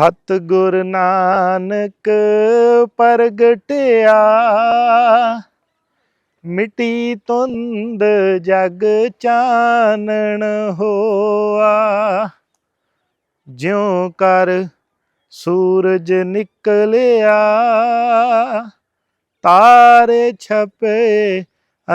ਸਤਿਗੁਰ ਨਾਨਕ ਪ੍ਰਗਟਿਆ। ਮਿੱਟੀ ਤੁੰਦ ਜਗ ਚਾਨਣ ਹੋਆ। ਜਿਉ ਕਰ ਸੂਰਜ ਨਿਕਲਿਆ, ਤਾਰੇ ਛਪੇ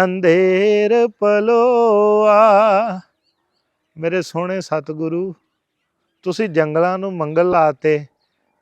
ਅੰਧੇਰ ਪਲੋਆ। ਮੇਰੇ ਸੋਹਣੇ ਸਤਿਗੁਰੂ ਤੁਸੀਂ ਜੰਗਲਾਂ ਨੂੰ ਮੰਗਲ ਲਾਤੇ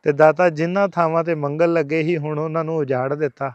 ਤੇ ਦਾਤਾ ਜਿਨ੍ਹਾਂ ਥਾਵਾਂ ਤੇ ਮੰਗਲ ਲੱਗੇ ਹੀ ਹੁਣ ਉਹਨਾਂ ਨੂੰ ਉਜਾੜ ਦਿੱਤਾ।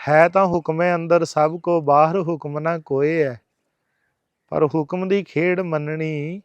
ਹੈ ਤਾਂ ਹੁਕਮੇ ਅੰਦਰ ਸਭ ਕੋ, ਬਾਹਰ ਹੁਕਮ ਨਾ ਕੋਏ ਹੈ ਪਰ ਹੁਕਮ ਦੀ ਖੇਡ ਮੰਨਣੀ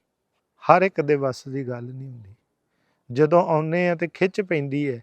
ਹਰ ਇੱਕ ਦੇ ਵੱਸ ਦੀ ਗੱਲ ਨਹੀਂ ਹੁੰਦੀ। ਜਦੋਂ ਆਉਨੇ ਆ ਤੇ ਖਿੱਚ ਪੈਂਦੀ ਹੈ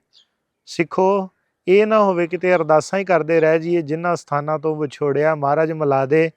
ਸਿੱਖੋ, ਇਹ ਨਾ ਹੋਵੇ ਕਿਤੇ ਅਰਦਾਸਾਂ ਹੀ ਕਰਦੇ ਰਹਿ ਜਾਈਏ, ਜਿਨ੍ਹਾਂ ਸਥਾਨਾਂ ਤੋਂ ਵਿਛੋੜਿਆ ਮਹਾਰਾਜ ਮਿਲਾ ਦੇ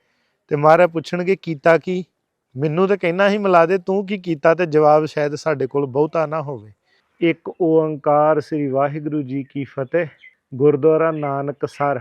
ਤੇ ਮਹਾਰਾਜ ਪੁੱਛਣਗੇ, ਕੀਤਾ ਕੀ? ਮੈਨੂੰ ਤਾਂ ਕਹਿਣਾ ਹੀ ਮਿਲਾ ਦੇ, ਤੂੰ ਕੀ ਕੀਤਾ ਤੇ ਜਵਾਬ ਸ਼ਾਇਦ ਸਾਡੇ ਕੋਲ ਬਹੁਤਾ ਨਾ ਹੋਵੇ। ਇੱਕ ਓੰਕਾਰ ਸ੍ਰੀ ਵਾਹਿਗੁਰੂ ਜੀ ਕੀ ਫਤਿਹ, ਗੁਰਦੁਆਰਾ ਨਾਨਕ ਸਰ।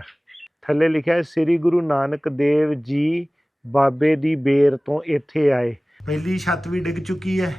ਥੱਲੇ ਲਿਖਿਆ ਹੈ, ਸ੍ਰੀ ਗੁਰੂ ਨਾਨਕ ਦੇਵ ਜੀ ਬਾਬੇ ਦੀ ਬੇਰ ਤੋਂ ਇੱਥੇ ਆਏ। ਪਹਿਲੀ ਛੱਤ ਵੀ ਡਿੱਗ ਚੁੱਕੀ ਹੈ,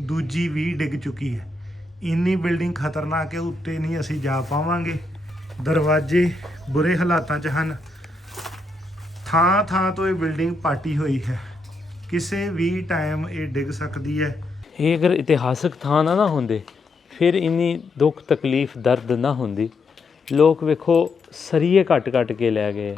ਦੂਜੀ ਵੀ ਡਿੱਗ ਚੁੱਕੀ ਹੈ। ਇੰਨੀ ਬਿਲਡਿੰਗ ਖਤਰਨਾਕ ਹੈ, ਉੱਤੇ ਨਹੀਂ ਅਸੀਂ ਜਾ ਪਾਵਾਂਗੇ। ਦਰਵਾਜ਼ੇ ਬੁਰੇ ਹਾਲਾਤਾਂ 'ਚ ਹਨ। ਥਾਂ ਥਾਂ ਤੋਂ ਇਹ ਬਿਲਡਿੰਗ ਪਾਟੀ ਹੋਈ ਹੈ। ਕਿਸੇ ਵੀ ਟਾਈਮ ਇਹ ਡਿੱਗ ਸਕਦੀ ਹੈ। ਇਹ ਅਗਰ ਇਤਿਹਾਸਕ ਥਾਂ ਨਾ ਨਾ ਹੁੰਦੇ ਫਿਰ ਇੰਨੀ ਦੁੱਖ ਤਕਲੀਫ ਦਰਦ ਨਾ ਹੁੰਦੀ। ਲੋਕ ਵੇਖੋ ਸਰੀਏ ਘੱਟ ਘੱਟ ਕੇ ਲੈ ਗਏ।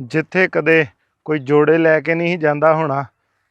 ਜਿੱਥੇ ਕਦੇ ਕੋਈ ਜੋੜੇ ਲੈ ਕੇ ਨਹੀਂ ਜਾਂਦਾ ਹੋਣਾ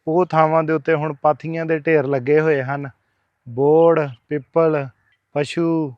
ਉਹ ਥਾਵਾਂ ਦੇ ਉੱਤੇ ਹੁਣ ਪਾਥੀਆਂ ਦੇ ਢੇਰ ਲੱਗੇ ਹੋਏ ਹਨ। ਬੋੜ ਪਿੱਪਲ ਪਸ਼ੂ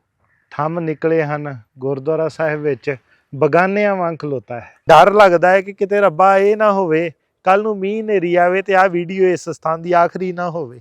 ਥੰਮ ਨਿਕਲੇ ਹਨ। ਗੁਰਦੁਆਰਾ ਸਾਹਿਬ ਵਿੱਚ ਬਗਾਨਿਆਂ ਵਾਂਗ ਖਲੋਤਾ ਹੈ। ਡਰ ਲੱਗਦਾ ਹੈ ਕਿ ਕਿਤੇ ਰੱਬਾ ਇਹ ਨਾ ਹੋਵੇ ਕੱਲ ਨੂੰ ਮੀਂਹ ਨੇਰੀ ਆਵੇ ਤੇ ਆਹ ਵੀਡੀਓ ਇਸ ਸਥਾਨ ਦੀ ਆਖਰੀ ਨਾ ਹੋਵੇ।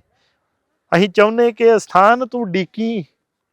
ਅਸੀਂ ਚਾਹੁੰਦੇ ਕਿ ਇਹ ਸਥਾਨ ਤੂੰ ਡੀਕੀ,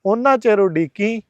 ਉਹਨਾਂ ਚਿਰ ਉਡੀਕੀ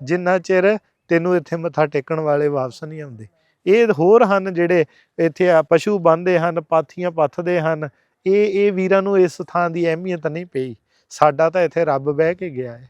ਜਿੰਨਾ ਚਿਰ ਤੈਨੂੰ ਇੱਥੇ ਮੱਥਾ ਟੇਕਣ ਵਾਲੇ ਵਾਪਸ ਨਹੀਂ ਆਉਂਦੇ। ਇਹ ਹੋਰ ਹਨ ਜਿਹੜੇ ਇੱਥੇ ਆ ਪਸ਼ੂ ਬੰਦੇ ਹਨ, ਪਾਥੀਆਂ ਪੱਥਦੇ ਹਨ। ਇਹ ਇਹ ਵੀਰਾਂ ਨੂੰ ਇਸ ਥਾਂ ਦੀ ਅਹਿਮੀਅਤ ਨਹੀਂ ਪਈ। ਸਾਡਾ ਤਾਂ ਇੱਥੇ ਰੱਬ ਬਹਿ ਕੇ ਗਿਆ ਹੈ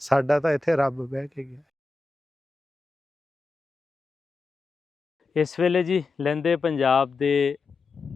ਸਾਡਾ ਤਾਂ ਇੱਥੇ ਰੱਬ ਬਹਿ ਕੇ ਗਿਆ ਇਸ ਵੇਲੇ ਜੀ ਲੈਂਦੇ ਪੰਜਾਬ ਦੇ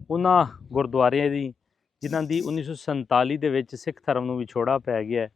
ਉਹਨਾਂ ਗੁਰਦੁਆਰਿਆਂ ਦੀ, ਜਿਨ੍ਹਾਂ ਦੀ 1947 ਦੇ ਵਿੱਚ ਸਿੱਖ ਧਰਮ ਨੂੰ ਵਿਛੋੜਾ ਪੈ ਗਿਆ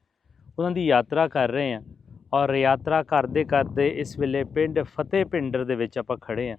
ਉਹਨਾਂ ਦੀ ਯਾਤਰਾ ਕਰ ਰਹੇ ਹਾਂ ਔਰ ਯਾਤਰਾ ਕਰਦੇ ਕਰਦੇ ਇਸ ਵੇਲੇ ਪਿੰਡ ਫਤਿਹ ਪਿੰਡਰ ਦੇ ਵਿੱਚ ਆਪਾਂ ਖੜੇ ਹਾਂ,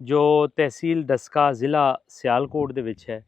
ਜੋ ਤਹਿਸੀਲ ਦਸਕਾ ਜ਼ਿਲ੍ਹਾ ਸਿਆਲਕੋਟ ਦੇ ਵਿੱਚ ਹੈ।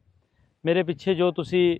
ਮੇਰੇ ਪਿੱਛੇ ਜੋ ਤੁਸੀਂ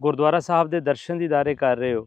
ਗੁਰਦੁਆਰਾ ਸਾਹਿਬ ਦੇ ਦਰਸ਼ਨ ਦੀਦਾਰੇ ਕਰ ਰਹੇ ਹੋ,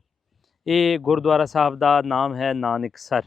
ਇਹ ਗੁਰਦੁਆਰਾ ਸਾਹਿਬ ਦਾ ਨਾਮ ਹੈ ਨਾਨਕਸਰ।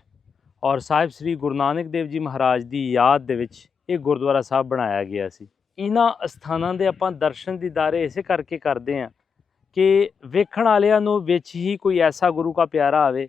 ਔਰ ਸਾਹਿਬ ਸ੍ਰੀ ਗੁਰੂ ਨਾਨਕ ਦੇਵ ਜੀ ਮਹਾਰਾਜ ਦੀ ਯਾਦ ਦੇ ਵਿੱਚ ਇਹ ਗੁਰਦੁਆਰਾ ਸਾਹਿਬ ਬਣਾਇਆ ਗਿਆ ਸੀ। ਇਹਨਾਂ ਅਸਥਾਨਾਂ ਦੇ ਆਪਾਂ ਦਰਸ਼ਨ ਦੀਦਾਰੇ ਇਸੇ ਕਰਕੇ ਕਰਦੇ ਹਾਂ ਕਿ ਵੇਖਣ ਵਾਲਿਆਂ ਨੂੰ ਵਿੱਚ ਹੀ ਕੋਈ ਐਸਾ ਗੁਰੂ ਕਾ ਪਿਆਰਾ ਆਵੇ,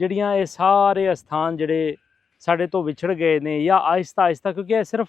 ਜਿਹੜੀਆਂ ਇਹ ਸਾਰੇ ਅਸਥਾਨ ਜਿਹੜੇ ਸਾਡੇ ਤੋਂ ਵਿਛੜ ਗਏ ਨੇ ਜਾਂ ਆਹਿਸਤਾ ਆਹਿਸਤਾ, ਕਿਉਂਕਿ ਇਹ ਸਿਰਫ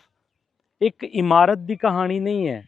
ਇੱਕ ਇਮਾਰਤ ਦੀ ਕਹਾਣੀ ਨਹੀਂ ਹੈ।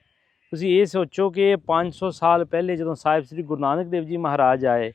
ਤੁਸੀਂ ਇਹ ਸੋਚੋ ਕਿ ਇਹ 500 ਸਾਲ ਪਹਿਲੇ ਜਦੋਂ ਸਾਹਿਬ ਸ੍ਰੀ ਗੁਰੂ ਨਾਨਕ ਦੇਵ ਜੀ ਮਹਾਰਾਜ ਆਏ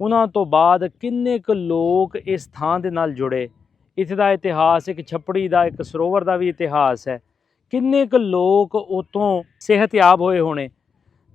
ਉਹਨਾਂ ਤੋਂ ਬਾਅਦ ਕਿੰਨੇ ਕੁ ਲੋਕ ਇਸ ਥਾਂ ਦੇ ਨਾਲ ਜੁੜੇ? ਇੱਥੇ ਦਾ ਇਤਿਹਾਸ, ਇੱਕ ਛੱਪੜੀ ਦਾ, ਇੱਕ ਸਰੋਵਰ ਦਾ ਵੀ ਇਤਿਹਾਸ ਹੈ। ਕਿੰਨੇ ਕੁ ਲੋਕ ਉਤੋਂ ਸਿਹਤਯਾਬ ਹੋਏ ਹੋਣੇ?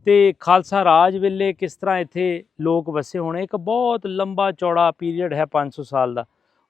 ਤੇ ਖਾਲਸਾ ਰਾਜ ਵੇਲੇ ਕਿਸ ਤਰ੍ਹਾਂ ਇੱਥੇ ਲੋਕ ਵਸੇ ਹੋਣੇ? ਇੱਕ ਬਹੁਤ ਲੰਬਾ ਚੌੜਾ ਪੀਰੀਅਡ ਹੈ 500 ਸਾਲ ਦਾ।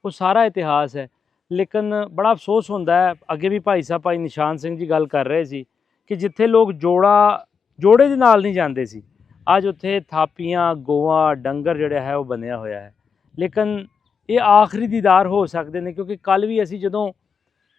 ਉਹ ਸਾਰਾ ਇਤਿਹਾਸ ਹੈ। ਲੇਕਿਨ ਬੜਾ ਅਫਸੋਸ ਹੁੰਦਾ ਹੈ, ਅੱਗੇ ਵੀ ਭਾਈ ਸਾਹਿਬ, ਭਾਈ ਨਿਸ਼ਾਨ ਸਿੰਘ ਜੀ ਗੱਲ ਕਰ ਰਹੇ ਸੀ ਕਿ ਜਿੱਥੇ ਲੋਕ ਜੋੜਾ, ਜੋੜੇ ਦੇ ਨਾਲ ਨਹੀਂ ਜਾਂਦੇ ਸੀ। ਅੱਜ ਉੱਥੇ ਥਾਪੀਆਂ, ਗੋਆ, ਡੰਗਰ ਜਿਹੜਾ ਹੈ, ਉਹ ਬਣਿਆ ਹੋਇਆ ਹੈ। ਲੇਕਿਨ ਇਹ ਆਖਰੀ ਦੀਦਾਰ ਹੋ ਸਕਦੇ ਨੇ, ਕਿਉਂਕਿ ਕੱਲ ਵੀ ਅਸੀਂ ਜਦੋਂ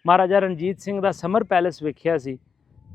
ਮਹਾਰਾਜਾ ਰਣਜੀਤ ਸਿੰਘ ਦਾ ਸਮਰ ਪੈਲੇਸ ਵੇਖਿਆ ਸੀ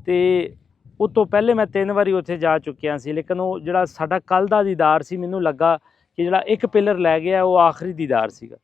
ਤੇ ਉਹ ਤੋਂ ਪਹਿਲੇ ਮੈਂ ਤਿੰਨ ਵਾਰੀ ਉੱਥੇ ਜਾ ਚੁੱਕਿਆ ਸੀ, ਲੇਕਿਨ ਉਹ ਜਿਹੜਾ ਸਾਡਾ ਕੱਲ ਦਾ ਦੀਦਾਰ ਸੀ, ਮੈਨੂੰ ਲੱਗਾ ਕਿ ਜਿਹੜਾ ਇੱਕ ਪਿਲਰ ਲੈ ਗਿਆ, ਉਹ ਆਖਰੀ ਦੀਦਾਰ ਸੀਗਾ।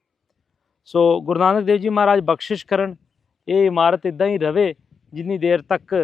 ਸੋ ਗੁਰੂ ਨਾਨਕ ਦੇਵ ਜੀ ਮਹਾਰਾਜ ਬਖਸ਼ਿਸ਼ ਕਰਨ, ਇਹ ਇਮਾਰਤ ਇਦਾਂ ਹੀ ਰਵੇ ਜਿੰਨੀ ਦੇਰ ਤੱਕ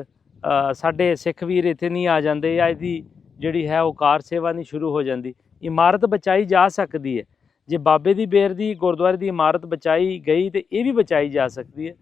ਸਾਡੇ ਸਿੱਖ ਵੀਰ ਇੱਥੇ ਨਹੀਂ ਆ ਜਾਂਦੇ ਜਾਂ ਇਹਦੀ ਜਿਹੜੀ ਹੈ ਉਹ ਕਾਰ ਸੇਵਾ ਨਹੀਂ ਸ਼ੁਰੂ ਹੋ ਜਾਂਦੀ। ਇਮਾਰਤ ਬਚਾਈ ਜਾ ਸਕਦੀ ਹੈ। ਜੇ ਬਾਬੇ ਦੀ ਬੇਰ ਦੀ, ਗੁਰਦੁਆਰੇ ਦੀ ਇਮਾਰਤ ਬਚਾਈ ਗਈ ਤੇ ਇਹ ਵੀ ਬਚਾਈ ਜਾ ਸਕਦੀ ਹੈ।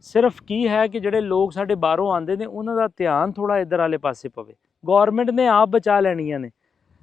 ਸਿਰਫ ਕੀ ਹੈ ਕਿ ਜਿਹੜੇ ਲੋਕ ਸਾਡੇ ਬਾਹਰੋਂ ਆਉਂਦੇ ਨੇ, ਉਹਨਾਂ ਦਾ ਧਿਆਨ ਥੋੜਾ ਇੱਧਰ ਵਾਲੇ ਪਾਸੇ ਪਵੇ। ਗਵਰਨਮੈਂਟ ਨੇ ਆਪ ਬਚਾ ਲੈਣੀਆਂ ਨੇ।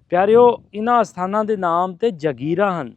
ਪਿਆਰਿਓ ਇਹਨਾਂ ਸਥਾਨਾਂ ਦੇ ਨਾਮ ਤੇ ਜਗੀਰਾਂ ਹਨ।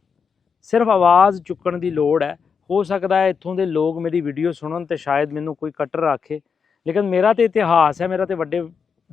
ਸਿਰਫ ਆਵਾਜ਼ ਚੁੱਕਣ ਦੀ ਲੋੜ ਹੈ। ਹੋ ਸਕਦਾ ਹੈ ਇੱਥੋਂ ਦੇ ਲੋਕ ਮੇਰੀ ਵੀਡੀਓ ਸੁਣਨ ਤੇ ਸ਼ਾਇਦ ਮੈਨੂੰ ਕੋਈ ਕਟਰ ਆਖੇ। ਲੇਕਿਨ ਮੇਰਾ ਤੇ ਇਤਿਹਾਸ ਹੈ, ਮੇਰਾ ਤੇ ਵੱਡੇ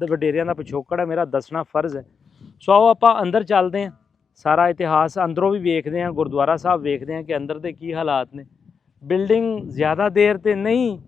ਵਡੇਰਿਆਂ ਦਾ ਪਿਛੋਕੜ ਹੈ, ਮੇਰਾ ਦੱਸਣਾ ਫਰਜ਼ ਹੈ। ਸੋ ਆਓ ਆਪਾਂ ਅੰਦਰ ਚੱਲਦੇ ਹਾਂ। ਸਾਰਾ ਇਤਿਹਾਸ ਅੰਦਰੋਂ ਵੀ ਵੇਖਦੇ ਹਾਂ, ਗੁਰਦੁਆਰਾ ਸਾਹਿਬ ਵੇਖਦੇ ਹਾਂ ਕਿ ਅੰਦਰ ਦੇ ਕੀ ਹਾਲਾਤ ਨੇ। ਬਿਲਡਿੰਗ ਜ਼ਿਆਦਾ ਦੇਰ ਤੇ ਨਹੀਂ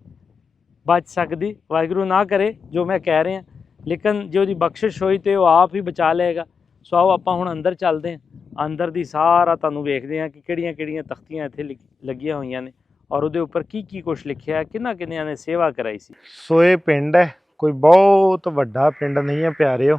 ਬਚ ਸਕਦੀ, ਵਾਹਿਗੁਰੂ ਨਾ ਕਰੇ, ਜੋ ਮੈਂ ਕਹਿ ਰਿਹਾ। ਲੇਕਿਨ ਜੇ ਉਹਦੀ ਬਖਸ਼ਿਸ਼ ਹੋਈ ਤੇ ਉਹ ਆਪ ਹੀ ਬਚਾ ਲਏਗਾ। ਸੋ ਆਓ ਆਪਾਂ ਹੁਣ ਅੰਦਰ ਚੱਲਦੇ ਹਾਂ। ਅੰਦਰ ਦੀ ਸਾਰਾ ਤੁਹਾਨੂੰ ਵੇਖਦੇ ਹਾਂ ਕਿ ਕਿਹੜੀਆਂ-ਕਿਹੜੀਆਂ ਤਖਤੀਆਂ ਇੱਥੇ ਲਿਖ- ਲੱਗੀਆਂ ਹੋਈਆਂ ਨੇ। ਔਰ ਉਹਦੇ ਉੱਪਰ ਕੀ ਕੀ ਕੁਝ ਲਿਖਿਆ ਹੈ ਕਿੰਨਾ ਕਿੰਨਿਆਂ ਨੇ ਸੇਵਾ ਕਰਾਈ ਸੀ। ਸੋ ਇਹ ਪਿੰਡ ਹੈ। ਕੋਈ ਬਹੁਤ ਵੱਡਾ ਪਿੰਡ ਨਹੀਂ ਹੈ ਪਿਆਰਿਓ।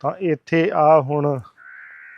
ਤਾਂ ਇੱਥੇ ਆ ਹੁਣ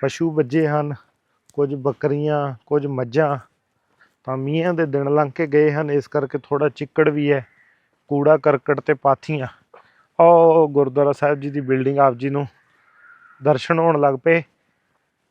ਪਸ਼ੂ ਬੱਜੇ ਹਨ, ਕੁਝ ਬੱਕਰੀਆਂ, ਕੁਝ ਮੱਝਾਂ। ਤਾਂ ਮੀਂਹਾਂ ਦੇ ਦਿਨ ਲੰਘ ਕੇ ਗਏ ਹਨ, ਇਸ ਕਰਕੇ ਥੋੜਾ ਚਿੱਕੜ ਵੀ ਹੈ, ਕੂੜਾ ਕਰਕਟ ਤੇ ਪਾਥੀਆਂ। ਉਹ ਗੁਰਦੁਆਰਾ ਸਾਹਿਬ ਜੀ ਦੀ ਬਿਲਡਿੰਗ ਆਪ ਜੀ ਨੂੰ ਦਰਸ਼ਨ ਹੋਣ ਲੱਗ ਪਏ।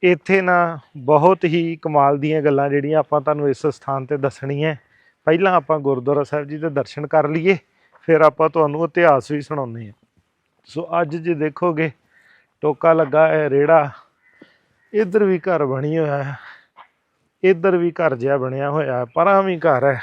ਇੱਥੇ ਨਾ ਬਹੁਤ ਹੀ ਕਮਾਲ ਦੀਆਂ ਗੱਲਾਂ ਜਿਹੜੀਆਂ ਆਪਾਂ ਤੁਹਾਨੂੰ ਇਸ ਸਥਾਨ ਤੇ ਦੱਸਣੀ ਹੈ ਪਹਿਲਾਂ ਆਪਾਂ ਗੁਰਦੁਆਰਾ ਸਾਹਿਬ ਜੀ ਦੇ ਦਰਸ਼ਨ ਕਰ ਲਈਏ। ਫਿਰ ਆਪਾਂ ਤੁਹਾਨੂੰ ਇਤਿਹਾਸ ਵੀ ਸੁਣਾਉਂਦੇ ਹਾਂ। ਸੋ ਅੱਜ ਜੇ ਦੇਖੋਗੇ, ਟੋਕਾ ਲੱਗਾ ਹੈ ਰੇੜਾ। ਇੱਧਰ ਵੀ ਘਰ ਬਣੀ ਹੋਇਆ ਹੈ। ਇੱਧਰ ਵੀ ਘਰ ਜਿਹਾ ਬਣਿਆ ਹੋਇਆ ਹੈ, ਪਰਾਂ ਵੀ ਘਰ ਹੈ।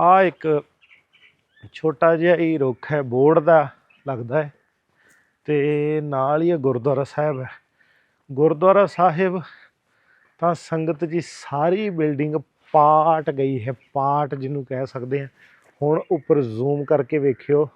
ਆ ਇੱਕ ਛੋਟਾ ਜਿਹਾ ਹੀ ਰੁੱਖ ਹੈ, ਬੋੜ ਦਾ ਲੱਗਦਾ ਹੈ। ਤੇ ਨਾਲ ਹੀ ਇਹ ਗੁਰਦੁਆਰਾ ਸਾਹਿਬ ਹੈ। ਗੁਰਦੁਆਰਾ ਸਾਹਿਬ ਤਾਂ ਸੰਗਤ ਜੀ ਸਾਰੀ ਬਿਲਡਿੰਗ ਪਾਟ ਗਈ ਹੈ, ਪਾਟ ਜਿਹਨੂੰ ਕਹਿ ਸਕਦੇ ਆ ਹੁਣ ਉੱਪਰ ਜ਼ੂਮ ਕਰਕੇ ਵੇਖਿਓ।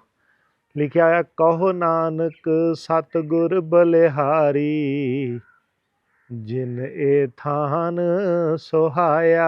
ਲਿਖਿਆ ਆ ਕਹੋ ਨਾਨਕ ਸਤਿਗੁਰ ਬਲਿਹਾਰੀ, ਜਿਨ ਇਹ ਥਾਨ ਸੁਹਾਇਆ।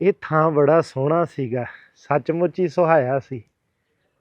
ਇਹ ਥਾਂ ਬੜਾ ਸੋਹਣਾ ਸੀਗਾ, ਸੱਚਮੁੱਚ ਹੀ ਸੁਹਾਇਆ ਸੀ।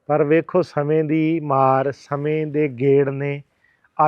ਪਰ ਵੇਖੋ, ਸਮੇਂ ਦੀ ਮਾਰ, ਸਮੇਂ ਦੇ ਗੇੜ ਨੇ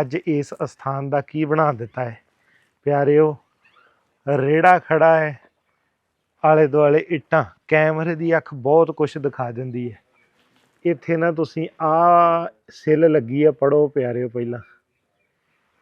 ਅੱਜ ਇਸ ਅਸਥਾਨ ਦਾ ਕੀ ਬਣਾ ਦਿੱਤਾ ਹੈ। ਪਿਆਰਿਓ, ਰੇੜਾ ਖੜਾ ਹੈ। ਆਲੇ ਦੁਆਲੇ ਇੱਟਾਂ, ਕੈਮਰੇ ਦੀ ਅੱਖ ਬਹੁਤ ਕੁਝ ਦਿਖਾ ਦਿੰਦੀ ਹੈ। ਇੱਥੇ ਨਾ ਤੁਸੀਂ ਆ ਸਿੱਲ ਲੱਗੀ ਆ ਪੜੋ ਪਿਆਰਿਓ ਪਹਿਲਾਂ।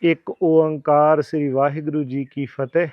ਇੱਕ ਓੰਕਾਰ ਸ੍ਰੀ ਵਾਹਿਗੁਰੂ ਜੀ ਕੀ ਫਤਿਹ।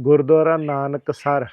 ਗੁਰਦੁਆਰਾ ਨਾਨਕ ਸਰ।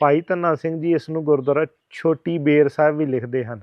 ਭਾਈ ਧੰਨਾ ਸਿੰਘ ਜੀ ਇਸ ਨੂੰ ਗੁਰਦੁਆਰਾ ਛੋਟੀ ਬੇਰ ਸਾਹਿਬ ਵੀ ਲਿਖਦੇ ਹਨ।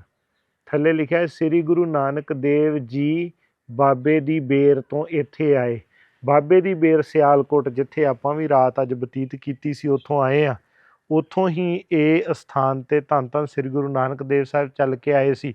ਥੱਲੇ ਲਿਖਿਆ ਹੈ, ਸ੍ਰੀ ਗੁਰੂ ਨਾਨਕ ਦੇਵ ਜੀ ਬਾਬੇ ਦੀ ਬੇਰ ਤੋਂ ਇੱਥੇ ਆਏ। ਬਾਬੇ ਦੀ ਬੇਰ ਸਿਆਲਕੋਟ, ਜਿੱਥੇ ਆਪਾਂ ਵੀ ਰਾਤ ਅੱਜ ਬਤੀਤ ਕੀਤੀ ਸੀ, ਉੱਥੋਂ ਆਏ ਆ ਉੱਥੋਂ ਹੀ ਇਹ ਸਥਾਨ ਤੇ ਧੰਨ ਧੰਨ ਸ੍ਰੀ ਗੁਰੂ ਨਾਨਕ ਦੇਵ ਸਾਹਿਬ ਚੱਲ ਕੇ ਆਏ ਸੀ।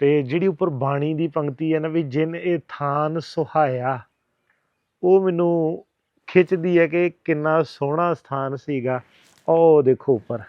ਤੇ ਜਿਹੜੀ ਉੱਪਰ ਬਾਣੀ ਦੀ ਪੰਕਤੀ ਹੈ ਨਾ ਵੀ ਜਿਨ ਇਹ ਥਾਨ ਸੁਹਾਇਆ, ਉਹ ਮੈਨੂੰ ਖਿੱਚਦੀ ਹੈ ਕਿ ਕਿੰਨਾ ਸੋਹਣਾ ਸਥਾਨ ਸੀਗਾ। ਉਹ ਦੇਖੋ ਉੱਪਰ,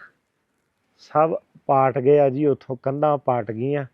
ਸਭ ਪਾਟ ਗਏ ਆ ਜੀ, ਉੱਥੋਂ ਕੰਧਾਂ ਪਾਟ ਗਈਆਂ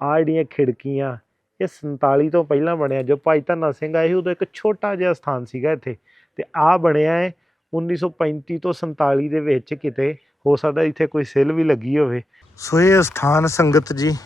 ਆ ਜਿਹੜੀਆਂ ਖਿੜਕੀਆਂ, ਇਹ 47 ਤੋਂ ਪਹਿਲਾਂ ਬਣਿਆ, ਜੋ ਭਾਈ ਧੰਨਾ ਸਿੰਘ ਆਏ ਸੀ, ਉਦੋਂ ਇੱਕ ਛੋਟਾ ਜਿਹਾ ਸਥਾਨ ਸੀਗਾ ਇੱਥੇ। ਤੇ ਆ ਬਣਿਆ ਹੈ 1935 ਤੋਂ 47 ਦੇ ਵਿੱਚ ਕਿਤੇ ਹੋ ਸਕਦਾ ਇੱਥੇ ਕੋਈ ਸਿੱਲ ਵੀ ਲੱਗੀ ਹੋਵੇ। ਸੋ ਇਹ ਸਥਾਨ ਸੰਗਤ ਜੀ,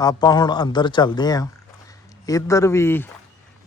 ਆਪਾਂ ਹੁਣ ਅੰਦਰ ਚੱਲਦੇ ਆਂ ਇੱਧਰ ਵੀ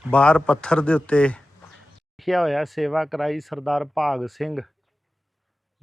ਬਾਹਰ ਪੱਥਰ ਦੇ ਉੱਤੇ ਲਿਖਿਆ ਹੋਇਆ, ਸੇਵਾ ਕਰਾਈ ਸਰਦਾਰ ਭਾਗ ਸਿੰਘ।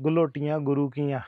ਗੁਲੋਟੀਆਂ ਗੁਰੂ ਕੀਆਂ।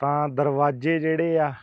ਤਾਂ ਦਰਵਾਜ਼ੇ ਜਿਹੜੇ ਆ,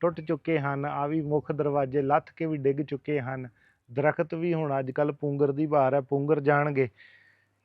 ਟੁੱਟ ਚੁੱਕੇ ਹਨ। ਆ ਵੀ ਮੁੱਖ ਦਰਵਾਜ਼ੇ, ਲੱਥ ਕੇ ਵੀ ਡਿੱਗ ਚੁੱਕੇ ਹਨ। ਦਰਖਤ ਵੀ ਹੁਣ ਅੱਜ ਕੱਲ ਪੁੰਗਰ ਦੀ ਬਾਰ ਹੈ ਪੁੰਗਰ ਜਾਣਗੇ।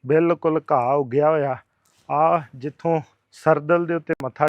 ਬਿਲਕੁਲ ਘਾਹ ਉੱਗਿਆ ਹੋਇਆ। ਆ ਜਿੱਥੋਂ ਸਰਦਲ ਦੇ ਉੱਤੇ ਮੱਥਾ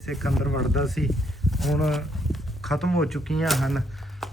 ਸਿੱਖ ਅੰਦਰ ਵੜਦਾ ਸੀ, ਹੁਣ ਖਤਮ ਹੋ ਚੁੱਕੀਆਂ ਹਨ।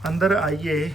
ਅੰਦਰ ਆਈਏ,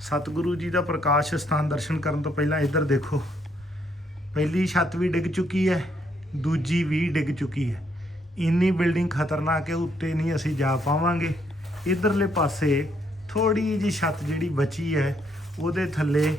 ਸਤਿਗੁਰੂ ਜੀ ਦਾ ਪ੍ਰਕਾਸ਼ ਸਥਾਨ ਦਰਸ਼ਨ ਕਰਨ ਤੋਂ ਪਹਿਲਾਂ ਇੱਧਰ ਦੇਖੋ। ਪਹਿਲੀ ਛੱਤ ਵੀ ਡਿੱਗ ਚੁੱਕੀ ਹੈ, ਦੂਜੀ ਵੀ ਡਿੱਗ ਚੁੱਕੀ ਹੈ। ਇੰਨੀ ਬਿਲਡਿੰਗ ਖਤਰਨਾਕ ਹੈ, ਉੱਤੇ ਨਹੀਂ ਅਸੀਂ ਜਾ ਪਾਵਾਂਗੇ। ਇਧਰਲੇ ਪਾਸੇ ਥੋੜੀ ਜੀ ਛੱਤ ਜਿਹੜੀ ਬਚੀ ਹੈ, ਉਹਦੇ ਥੱਲੇ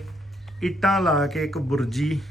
ਇੱਟਾਂ ਲਾ ਕੇ ਇੱਕ ਬੁਰਜੀ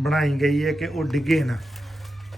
ਬਣਾਈ ਗਈ ਹੈ ਕਿ ਉਹ ਡਿੱਗੇ ਨਾ।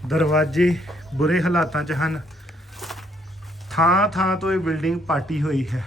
ਦਰਵਾਜ਼ੇ ਬੁਰੇ ਹਾਲਾਤਾਂ 'ਚ ਹਨ। ਥਾਂ ਥਾਂ ਤੋਂ ਇਹ ਬਿਲਡਿੰਗ ਪਾਟੀ ਹੋਈ ਹੈ।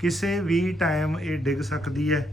ਕਿਸੇ ਵੀ ਟਾਈਮ ਇਹ ਡਿੱਗ ਸਕਦੀ ਹੈ।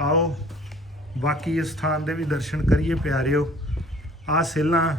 ਆਓ, ਬਾਕੀ ਇਸ ਸਥਾਨ ਦੇ ਵੀ ਦਰਸ਼ਨ ਕਰੀਏ ਪਿਆਰਿਓ। ਆ ਸਿੱਲਾਂ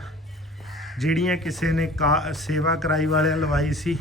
ਜਿਹੜੀਆਂ ਕਿਸੇ ਨੇ ਕਾ- ਸੇਵਾ ਕਰਾਈ ਵਾਲਿਆਂ ਲਵਾਈ ਸੀ,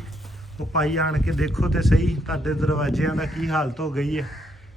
ਉਹ ਭਾਈ ਆਣ ਕੇ ਦੇਖੋ ਤੇ ਸਹੀ, ਤੁਹਾਡੇ ਦਰਵਾਜ਼ਿਆਂ ਦਾ ਕੀ ਹਾਲਤ ਹੋ ਗਈ ਹੈ।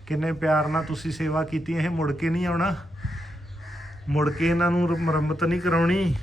ਕਿੰਨੇ ਪਿਆਰ ਨਾਲ ਤੁਸੀਂ ਸੇਵਾ ਕੀਤੀ, ਇਹ ਮੁੜ ਕੇ ਨਹੀਂ ਆਉਣਾ। ਮੁੜ ਕੇ ਇਹਨਾਂ ਨੂੰ ਮੁਰੰਮਤ ਨਹੀਂ ਕਰਾਉਣੀ।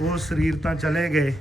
ਉਹ ਸਰੀਰ ਤਾਂ ਚਲੇ ਗਏ।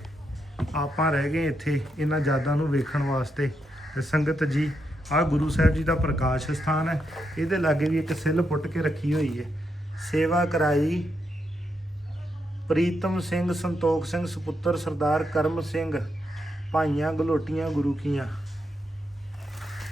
ਆਪਾਂ ਰਹਿ ਗਏ ਇੱਥੇ ਇਹਨਾਂ ਯਾਦਾਂ ਨੂੰ ਵੇਖਣ ਵਾਸਤੇ। ਤੇ ਸੰਗਤ ਜੀ ਆ ਗੁਰੂ ਸਾਹਿਬ ਜੀ ਦਾ ਪ੍ਰਕਾਸ਼ ਸਥਾਨ ਹੈ। ਇਹਦੇ ਲਾਗੇ ਵੀ ਇੱਕ ਸਿੱਲ ਪੁੱਟ ਕੇ ਰੱਖੀ ਹੋਈ ਹੈ। ਸੇਵਾ ਕਰਾਈ ਪ੍ਰੀਤਮ ਸਿੰਘ, ਸੰਤੋਖ ਸਿੰਘ, ਸੁਪੁੱਤਰ ਸਰਦਾਰ ਕਰਮ ਸਿੰਘ, ਭਾਈਆਂ ਗਲੋਟੀਆਂ ਗੁਰੂ ਕੀਆਂ।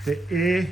ਤੇ ਇਹ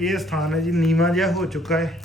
ਇਹ ਸਥਾਨ ਹੈ ਜੀ ਨੀਵਾਂ ਜਿਹਾ ਹੋ ਚੁੱਕਾ ਹੈ।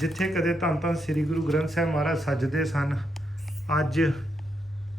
ਜਿੱਥੇ ਕਦੇ ਧੰਨ ਧੰਨ ਸ੍ਰੀ ਗੁਰੂ ਗ੍ਰੰਥ ਸਾਹਿਬ ਮਹਾਰਾਜ ਸੱਜਦੇ ਸਨ, ਅੱਜ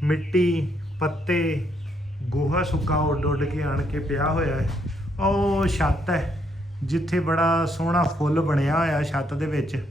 ਮਿੱਟੀ, ਪੱਤੇ, ਗੋਹਾ ਸੁੱਕਾ ਉੱਡ ਉੱਡ ਕੇ ਆਣ ਕੇ ਪਿਆ ਹੋਇਆ ਹੈ। ਉਹ ਛੱਤ ਹੈ, ਜਿੱਥੇ ਬੜਾ ਸੋਹਣਾ ਫੁੱਲ ਬਣਿਆ ਹੋਇਆ ਛੱਤ ਦੇ ਵਿੱਚ।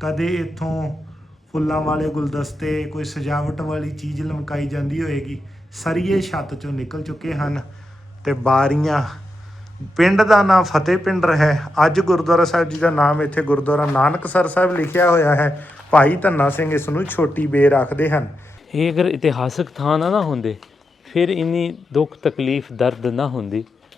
ਕਦੇ ਇੱਥੋਂ ਫੁੱਲਾਂ ਵਾਲੇ ਗੁਲਦਸਤੇ, ਕੋਈ ਸਜਾਵਟ ਵਾਲੀ ਚੀਜ਼ ਲਮਕਾਈ ਜਾਂਦੀ ਹੋਏਗੀ। ਸਰੀਏ ਛੱਤ ਚੋਂ ਨਿਕਲ ਚੁੱਕੇ ਹਨ ਤੇ ਬਾਰੀਆਂ ਪਿੰਡ ਦਾ ਨਾਮ ਫਤਿਹ ਪਿੰਡ ਹੈ। ਅੱਜ ਗੁਰਦੁਆਰਾ ਸਾਹਿਬ ਜੀ ਦਾ ਨਾਮ ਇੱਥੇ ਗੁਰਦੁਆਰਾ ਨਾਨਕਸਰ ਸਾਹਿਬ ਲਿਖਿਆ ਹੋਇਆ ਹੈ। ਭਾਈ ਧੰਨਾ ਸਿੰਘ ਇਸ ਨੂੰ ਛੋਟੀ ਬੇਰ ਆਖਦੇ ਹਨ। ਇਹ ਅਗਰ ਇਤਿਹਾਸਕ ਥਾਂ ਨਾ ਨਾ ਹੁੰਦੇ, ਫਿਰ ਇੰਨੀ ਦੁੱਖ ਤਕਲੀਫ, ਦਰਦ ਨਾ ਹੁੰਦੀ।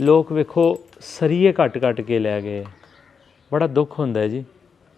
ਲੋਕ ਵੇਖੋ ਸਰੀਏ ਕੱਟ ਕੱਟ ਕੇ ਲੈ ਗਏ। ਬੜਾ ਦੁੱਖ ਹੁੰਦਾ ਜੀ।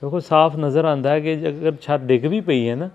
ਵੇਖੋ ਸਾਫ਼ ਨਜ਼ਰ ਆਉਂਦਾ ਹੈ ਕਿ ਅਗਰ ਛੱਤ ਡਿੱਗ ਵੀ ਪਈ ਹੈ ਨਾ,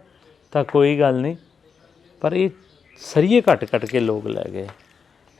ਤਾਂ ਕੋਈ ਗੱਲ ਨਹੀਂ। ਪਰ ਇਹ ਸਰੀਏ ਕੱਟ ਕੱਟ ਕੇ ਲੋਕ ਲੈ ਗਏ।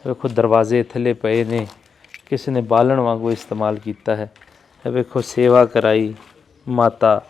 ਵੇਖੋ ਦਰਵਾਜ਼ੇ ਥੱਲੇ ਪਏ ਨੇ। ਕਿਸੇ ਨੇ ਬਾਲਣ ਵਾਂਗੂ ਇਸਤੇਮਾਲ ਕੀਤਾ ਹੈ। ਇਹ ਵੇਖੋ, ਸੇਵਾ ਕਰਾਈ, ਮਾਤਾ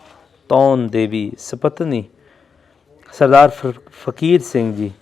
ਤੌਣ ਦੇਵੀ ਸਪਤਨੀ, ਸਰਦਾਰ ਫ- ਫਕੀਰ ਸਿੰਘ ਜੀ,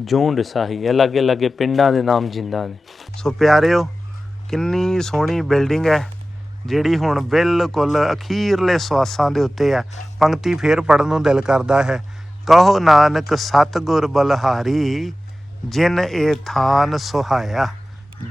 ਜੋਂਡ ਸਾਹੀ, ਇਹ ਲਾਗੇ ਲਾਗੇ ਪਿੰਡਾਂ ਦੇ ਨਾਮ ਜਿੰਦਾ ਨੇ। ਸੋ ਪਿਆਰਿਓ, ਕਿੰਨੀ ਸੋਹਣੀ ਬਿਲਡਿੰਗ ਹੈ, ਜਿਹੜੀ ਹੁਣ ਬਿਲਕੁਲ ਅਖੀਰਲੇ ਸਵਾਸਾਂ ਦੇ ਉੱਤੇ ਹੈ। ਪੰਕਤੀ ਫੇਰ ਪੜਨ ਨੂੰ ਦਿਲ ਕਰਦਾ ਹੈ। ਕਹੋ ਨਾਨਕ, ਸਤਿਗੁਰ ਬਲਹਾਰੀ, ਜਿਨ ਇਹ ਥਾਨ ਸੁਹਾਇਆ।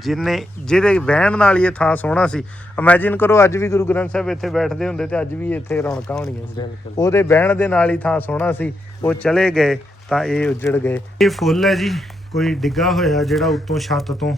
ਜਿਨੇ ਜਿਹਦੇ ਬਹਿਣ ਨਾਲ ਹੀ ਇਹ ਥਾਂ ਸੋਹਣਾ ਸੀ। ਇਮੇਜਿਨ ਕਰੋ ਅੱਜ ਵੀ ਗੁਰੂ ਗ੍ਰੰਥ ਸਾਹਿਬ ਇੱਥੇ ਬੈਠਦੇ ਹੁੰਦੇ ਤੇ ਅੱਜ ਵੀ ਇੱਥੇ ਰੌਣਕਾਂ ਹੋਣੀਆਂ ਸੀ। ਉਹਦੇ ਬਹਿਣ ਦੇ ਨਾਲ ਹੀ ਥਾਂ ਸੋਹਣਾ ਸੀ। ਉਹ ਚਲੇ ਗਏ ਤਾਂ ਇਹ ਉੱਜੜ ਗਏ। ਇਹ ਫੁੱਲ ਹੈ ਜੀ ਕੋਈ ਡਿੱਗਾ ਹੋਇਆ ਜਿਹੜਾ ਉੱਤੋਂ ਛੱਤ ਤੋਂ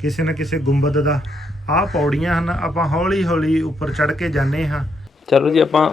ਕਿਸੇ ਨਾ ਕਿਸੇ ਗੁੰਬਦ ਦਾ। ਆਹ ਪੌੜੀਆਂ ਹਨ ਆਪਾਂ ਹੌਲੀ ਹੌਲੀ ਉੱਪਰ ਚੜ ਕੇ ਜਾਂਦੇ ਹਾਂ। ਚਲੋ ਜੀ ਆਪਾਂ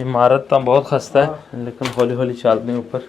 ਇਮਾਰਤ ਤਾਂ ਬਹੁਤ ਖਸਤਾ ਹੈ ਲੇਕਿਨ ਹੌਲੀ ਹੌਲੀ ਚੱਲਦੇ ਹਾਂ ਉੱਪਰ।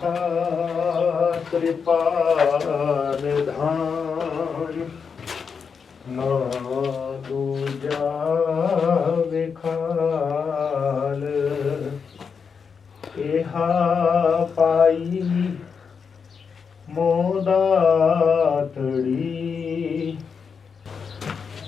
ਤੂੰ ਤੁਥਾ ਤ੍ਰਿਪਾਨ ਧਾਨ ਨਾ ਦੂਜਾ ਵਿਖਾਲ। ਇਹਾ ਪਾਈ ਮੋਦਾਤੜੀ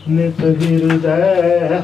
ਨਿਤ ਹਿਰਦੈ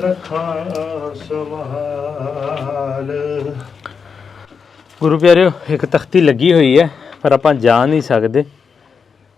ਰੱਖਾਂ ਸੰਭਾਲ। ਗੁਰੂ ਪਿਆਰਿਓ ਇੱਕ ਤਖਤੀ ਲੱਗੀ ਹੋਈ ਹੈ ਪਰ ਆਪਾਂ ਜਾ ਨਹੀਂ ਸਕਦੇ।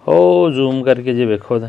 ਹੋ ਜ਼ੂਮ ਕਰਕੇ ਜੇ ਵੇਖੋ ਤਾਂ।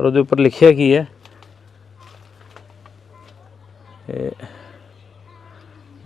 ਔਰ ਉਹਦੇ ਉੱਪਰ ਲਿਖਿਆ ਕੀ ਹੈ? ਇਹ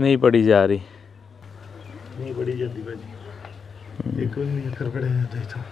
ਨਹੀਂ ਪੜੀ ਜਾ ਰਹੀ। ਨਹੀਂ ਬੜੀ ਜਾਂਦੀ ਭਾਜੀ ਇੱਕ ਵੀ ਨਹੀਂ ਅੱਖਰ ਪੜਿਆ ਜਾਂਦਾ ਇਥੋਂ।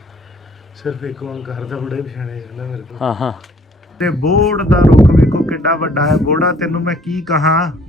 ਸਿਰਫ ਇੱਕ ਓੰਕਾਰ ਦਾ ਬੜੇ ਪਛਾਣੇ ਜਾਂਦਾ ਮੇਰੇ ਕੋਲ। ਹਾਂ ਹਾਂ। ਤੇ ਬੋੜ ਦਾ ਰੁੱਖ ਵੇਖੋ ਕਿੱਡਾ ਵੱਡਾ ਹੈ। ਬੋੜਾ ਤੈਨੂੰ ਮੈਂ ਕੀ ਕਹਾਂ?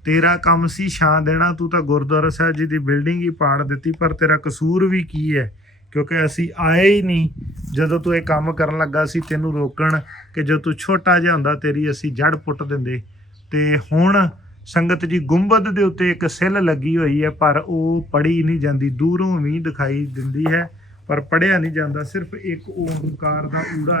ਤੇਰਾ ਕੰਮ ਸੀ ਛਾਂ ਦੇਣਾ, ਤੂੰ ਤਾਂ ਗੁਰਦੁਆਰਾ ਸਾਹਿਬ ਜੀ ਦੀ ਬਿਲਡਿੰਗ ਹੀ ਪਾੜ ਦਿੱਤੀ, ਪਰ ਤੇਰਾ ਕਸੂਰ ਵੀ ਕੀ ਹੈ? ਕਿਉਂਕਿ ਅਸੀਂ ਆਏ ਹੀ ਨਹੀਂ। ਜਦੋਂ ਤੂੰ ਇਹ ਕੰਮ ਕਰਨ ਲੱਗਾ ਸੀ, ਤੈਨੂੰ ਰੋਕਣ ਕਿ ਜਦੋਂ ਤੂੰ ਛੋਟਾ ਜਿਹਾ ਹੁੰਦਾ, ਤੇਰੀ ਅਸੀਂ ਜੜ ਪੁੱਟ ਦਿੰਦੇ। ਤੇ ਹੁਣ ਸੰਗਤ ਜੀ ਗੁੰਬਦ ਦੇ ਉੱਤੇ ਇੱਕ ਸਿੱਲ ਲੱਗੀ ਹੋਈ ਹੈ, ਪਰ ਉਹ ਪੜੀ ਨਹੀਂ ਜਾਂਦੀ। ਦੂਰੋਂ ਵੀ ਦਿਖਾਈ ਦਿੰਦੀ ਹੈ, ਪਰ ਪੜਿਆ ਨਹੀਂ ਜਾਂਦਾ। ਸਿਰਫ ਇੱਕ ਓੰਕਾਰ ਦਾ ਊੜਾ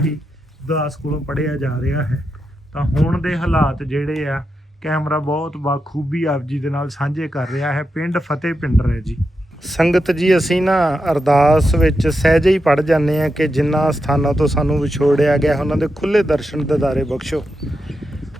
ਹੀ ਦਾਸ ਕੋਲੋਂ ਪੜਿਆ ਜਾ ਰਿਹਾ ਹੈ। ਤਾਂ ਹੁਣ ਦੇ ਹਾਲਾਤ ਜਿਹੜੇ ਆ ਕੈਮਰਾ ਬਹੁਤ ਬਾਖੂਬੀ ਆਪ ਜੀ ਦੇ ਨਾਲ ਸਾਂਝੇ ਕਰ ਰਿਹਾ ਹੈ, ਪਿੰਡ ਫਤਿਹ ਪਿੰਡਰ ਹੈ ਜੀ। ਸੰਗਤ ਜੀ, ਅਸੀਂ ਨਾ ਅਰਦਾਸ ਵਿੱਚ ਸਹਿਜੇ ਹੀ ਪੜ ਜਾਂਦੇ ਆ ਕਿ ਜਿਨ੍ਹਾਂ ਸਥਾਨਾਂ ਤੋਂ ਸਾਨੂੰ ਵਿਛੋੜਿਆ ਗਿਆ ਉਹਨਾਂ ਦੇ ਖੁੱਲੇ ਦਰਸ਼ਨ ਦਿਦਾਰੇ ਬਖਸ਼ੋ।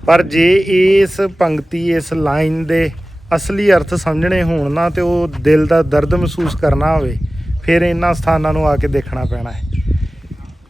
ਪਰ ਜੇ ਇਸ ਪੰਕਤੀ, ਇਸ ਲਾਈਨ ਦੇ ਅਸਲੀ ਅਰਥ ਸਮਝਣੇ ਹੋਣ ਨਾ ਤੇ ਉਹ ਦਿਲ ਦਾ ਦਰਦ ਮਹਿਸੂਸ ਕਰਨਾ ਹੋਵੇ, ਫਿਰ ਇਹਨਾਂ ਸਥਾਨਾਂ ਨੂੰ ਆ ਕੇ ਦੇਖਣਾ ਪੈਣਾ ਹੈ।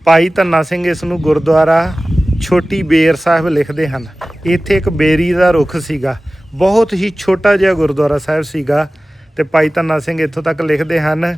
ਭਾਈ ਧੰਨਾ ਸਿੰਘ ਇਸ ਨੂੰ ਗੁਰਦੁਆਰਾ ਛੋਟੀ ਬੇਰ ਸਾਹਿਬ ਲਿਖਦੇ ਹਨ। ਇੱਥੇ ਇੱਕ ਬੇਰੀ ਦਾ ਰੁੱਖ ਸੀਗਾ। ਬਹੁਤ ਹੀ ਛੋਟਾ ਜਿਹਾ ਗੁਰਦੁਆਰਾ ਸਾਹਿਬ ਸੀਗਾ ਤੇ ਭਾਈ ਧੰਨਾ ਸਿੰਘ ਇੱਥੋਂ ਤੱਕ ਲਿਖਦੇ ਹਨ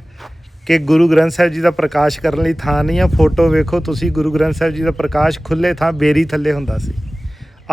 ਕਿ ਗੁਰੂ ਗ੍ਰੰਥ ਸਾਹਿਬ ਜੀ ਦਾ ਪ੍ਰਕਾਸ਼ ਕਰਨ ਲਈ ਥਾਂ ਨਹੀਂ ਆ। ਫੋਟੋ ਵੇਖੋ ਤੁਸੀਂ, ਗੁਰੂ ਗ੍ਰੰਥ ਸਾਹਿਬ ਜੀ ਦਾ ਪ੍ਰਕਾਸ਼ ਖੁੱਲੇ ਥਾਂ ਬੇਰੀ ਥੱਲੇ ਹੁੰਦਾ ਸੀ।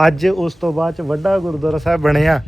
ਅੱਜ ਉਸ ਤੋਂ ਬਾਅਦ ਚ ਵੱਡਾ ਗੁਰਦੁਆਰਾ ਸਾਹਿਬ ਬਣਿਆ।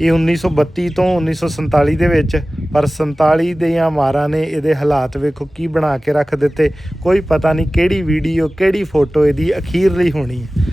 ਇਹ 1932 ਤੋਂ 1947 ਦੇ ਵਿੱਚ, ਪਰ 47 ਦੀਆਂ ਮਾਰਾਂ ਨੇ ਇਹਦੇ ਹਾਲਾਤ ਵੇਖੋ ਕੀ ਬਣਾ ਕੇ ਰੱਖ ਦਿੱਤੇ। ਕੋਈ ਪਤਾ ਨਹੀਂ ਕਿਹੜੀ ਵੀਡੀਓ ਕਿਹੜੀ ਫੋਟੋ ਇਹਦੀ ਅਖੀਰਲੀ ਹੋਣੀ ਹੈ।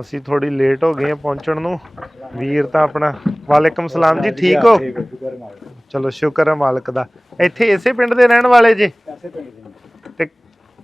ਅਸੀਂ ਥੋੜੀ ਲੇਟ ਹੋ ਗਏ ਆ ਪਹੁੰਚਣ ਨੂੰ। ਵੀਰ ਤਾਂ ਆਪਣਾ ਵਾਲੇਕਮ ਸਲਾਮ ਜੀ ਠੀਕ ਹੋ? ਚਲੋ ਸ਼ੁਕਰ ਹੈ ਮਾਲਕ ਦਾ। ਇੱਥੇ ਇਸੇ ਪਿੰਡ ਦੇ ਰਹਿਣ ਵਾਲੇ ਜੇ? ਤੇ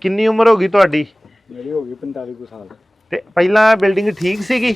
ਕਿੰਨੀ ਉਮਰ ਹੋ ਗਈ ਤੁਹਾਡੀ? ਮੇਰੀ ਹੋ ਗਈ 45 ਕੁ ਸਾਲ। ਤੇ ਪਹਿਲਾਂ ਬਿਲਡਿੰਗ ਠੀਕ ਸੀਗੀ?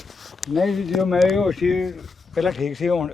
ਨਹੀਂ ਜੀ ਜਦੋਂ ਮੈਂ ਹੋਸ਼ ਸੀ ਪਹਿਲਾਂ ਠੀਕ ਸੀ ਹੁਣ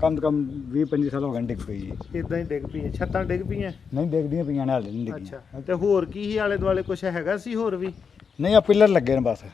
ਕਮ ਕਮ 20 25 ਸਾਲ ਹੋ ਗਏ ਡਿੱਗ ਪਈ ਜੀ। ਇਦਾਂ ਹੀ ਡਿੱਗ ਪਈਆਂ ਛੱਤਾਂ ਡਿੱਗ ਪਈਆਂ? ਨਹੀਂ ਡਿੱਗਦੀਆਂ ਪਈਆਂ ਨੇ ਹਾਲੇ ਨਹੀਂ ਡਿੱਗੀਆਂ। ਅੱਛਾ। ਤੇ ਹੋਰ ਕੀ ਹੀ ਆਲੇ ਦੁਆਲੇ ਕੁਝ ਹੈਗਾ ਸੀ ਹੋਰ ਵੀ? ਨਹੀਂ ਆ ਪਿੱਲਰ ਲੱਗੇ ਨੇ ਬਸ।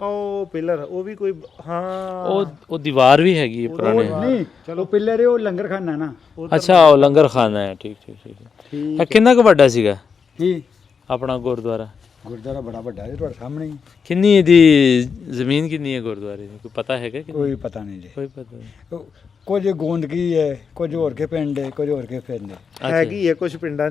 ਉਹ ਪਿਲਰ ਉਹ ਵੀ ਕੋਈ ਹਾਂ। ਉਹ ਉਹ ਦੀਵਾਰ ਵੀ ਹੈਗੀ ਹੈ ਪੁਰਾਣੀ ਨਹੀਂ ਚਲੋ ਪਿੱਲਰ ਉਹ ਲੰਗਰ ਖਾਨਾ ਨਾ ਅੱਛਾ ਉਹ ਲੰਗਰ ਖਾਨਾ ਹੈ ਠੀਕ ਠੀਕ ਠੀਕ। ਠੀਕ ਇਹ ਕਿੰਨਾ ਕੁ ਵੱਡਾ ਸੀਗਾ? ਕੀ ਆਪਣਾ ਗੁਰਦੁਆਰਾ? ਗੁਰਦੁਆਰਾ ਬੜਾ ਵੱਡਾ ਹੈ ਤੁਹਾਡੇ ਸਾਹਮਣੇ ਹੀ। ਕਿੰਨੀ ਇਹਦੀ ਜ਼ਮੀਨ ਕਿੰਨੀ ਹੈ ਗੁਰਦੁਆਰੇ ਦੀ? ਕੋਈ ਪਤਾ ਹੈਗਾ ਕਿ ਕੋਈ ਪਤਾ ਨਹੀਂ ਜੀ। ਕੋਈ ਪਤਾ ਨਹੀਂ। ਉਹ ਕੁਝ ਗੋਂਦਕੀ ਹੈ ਕੁਝ ਹੋਰ ਕੇ ਪਿੰਡ ਹੈ ਕੁਝ ਹੋਰ ਕੇ ਪਿੰਡ ਹੈ। ਹੈਗੀ ਹੈ ਕੁਝ ਪਿੰਡਾਂ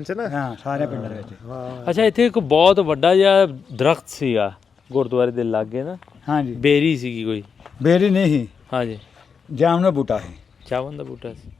'ਚ ਨਾ? ਹਾਂ ਸਾਰੇ ਪਿੰਡਾਂ ਦੇ ਵਿੱਚ। ਹਾਂ ਅੱਛਾ ਇੱਥੇ ਇੱਕ ਬਹੁਤ ਵੱਡਾ ਜਿਹਾ ਦਰਖਤ ਸੀਗਾ। ਗੁਰਦੁਆਰੇ ਦੇ ਲਾਗੇ ਨਾ ਹਾਂਜੀ। ਬੇਰੀ ਸੀਗੀ ਕੋਈ। ਬੇਰੀ ਨਹੀਂ ਹਾਂਜੀ। ਜਾਮ ਦਾ ਬੂਟਾ ਹੈ ਚਾਵਨ ਦਾ ਬੂਟਾ ਸੀ।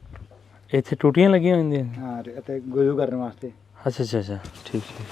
ਇੱਥੇ ਟੂਟੀਆਂ ਲੱਗੀਆਂ ਹੁੰਦੀਆਂ? ਹਾਂ ਤੇ ਅਤੇ ਗੁਰੂ ਕਰਨ ਵਾਸਤੇ। ਅੱਛਾ ਅੱਛਾ ਅੱਛਾ। ਠੀਕ ਠੀਕ।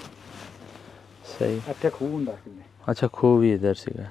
ਸਹੀ। ਇੱਥੇ ਖੂਹ ਹੁੰਦਾ ਸੀ ਅੱਛਾ ਖੂਹ ਵੀ ਇਧਰ ਸੀਗਾ।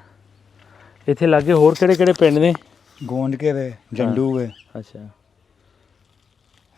ਇੱਥੇ ਲਾਗੇ ਹੋਰ ਕਿਹੜੇ ਕਿਹੜੇ ਪਿੰਡ ਨੇ? ਗੋਂਦ ਕੇ ਵੇ ਜੰਡੂ ਵੇ ਅੱਛਾ।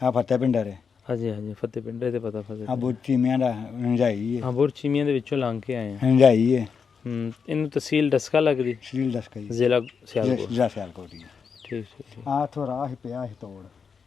ਆ ਫਤਿਹ ਪਿੰਡਰ ਹੈ ਹਾਂਜੀ ਹਾਂਜੀ। ਫਤਿਹ ਪਿੰਡੇ ਤੇ ਪਤਾ ਫਤਿਹ ਆ। ਬੁੱਚੀ ਮਿਆਂ ਦਾ ਹੰਜਾਈ ਹੈ ਹਾਂ ਬੁਰ ਚੀਮੀਆਂ ਦੇ ਵਿੱਚੋਂ ਲੰਘ ਕੇ ਆਏ ਆ। ਹੰਜਾਈ ਹੈ ਹੂੰ ਇਹਨੂੰ ਤਹਿਸੀਲ ਡਸਕਾ ਲੱਗਦੀ? ਸ਼ੀਲ ਦਸ ਕਈ ਜ਼ਿਲ੍ਹਾ ਸਿਆਲਕੋਟ। ਜਿਹੜਾ ਸਿਆਲ ਕੋਟੀ ਠੀਕ ਠੀਕ ਠੀਕ। ਆ ਥੋ ਰਾਹ ਹੀ ਪਿਆ ਸੀ ਤੋੜ।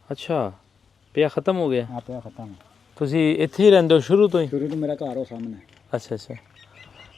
ਅੱਛਾ ਪਿਆ ਖਤਮ ਹੋ ਗਿਆ? ਆ ਪਿਆ ਖਤਮ। ਤੁਸੀਂ ਇੱਥੇ ਹੀ ਰਹਿੰਦੇ ਹੋ ਸ਼ੁਰੂ ਤੋਂ ਹੀ? ਸ਼ੁਰੂ ਤੋਂ ਮੇਰਾ ਘਰ ਉਹ ਸਾਹਮਣੇ। ਅੱਛਾ ਅੱਛਾ।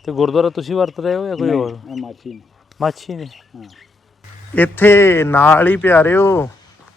ਤੇ ਗੁਰਦੁਆਰਾ ਤੁਸੀਂ ਵਰਤ ਰਹੇ ਹੋ ਜਾਂ ਕੋਈ ਹੋਰ? ਮਾਛੀ ਨੇ। ਮਾਛੀ ਨੇ? ਹਾਂ। ਇੱਥੇ ਨਾਲ ਹੀ ਪਿਆਰਿਓ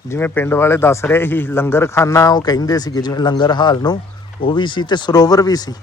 ਜਿਵੇਂ ਪਿੰਡ ਵਾਲੇ ਦੱਸ ਰਹੇ ਸੀ ਲੰਗਰ ਖਾਨਾ ਉਹ ਕਹਿੰਦੇ ਸੀਗੇ ਜਿਵੇਂ ਲੰਗਰ ਹਾਲ ਨੂੰ ਉਹ ਵੀ ਸੀ ਤੇ ਸਰੋਵਰ ਵੀ ਸੀ।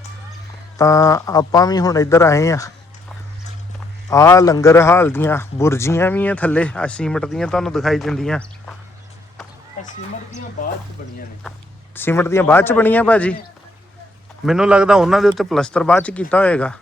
ਤਾਂ ਆਪਾਂ ਵੀ ਹੁਣ ਇੱਧਰ ਆਏ ਆ ਆ ਲੰਗਰ ਹਾਲ ਦੀਆਂ ਬੁਰਜੀਆਂ ਵੀ ਆ ਥੱਲੇ ਆ ਸੀਮਟ ਦੀਆਂ ਤੁਹਾਨੂੰ ਦਿਖਾਈ ਦਿੰਦੀਆਂ। ਸੀਮਟ ਦੀਆਂ ਬਾਅਦ ਚ ਬਣੀਆਂ ਨੇ। ਸੀਮਟ ਦੀਆਂ ਬਾਅਦ ਚ ਬਣੀਆਂ ਭਾਜੀ? ਮੈਨੂੰ ਲੱਗਦਾ ਉਹਨਾਂ ਦੇ ਉੱਤੇ ਪਲਸਤਰ ਬਾਅਦ ਚ ਕੀਤਾ ਹੋਏਗਾ।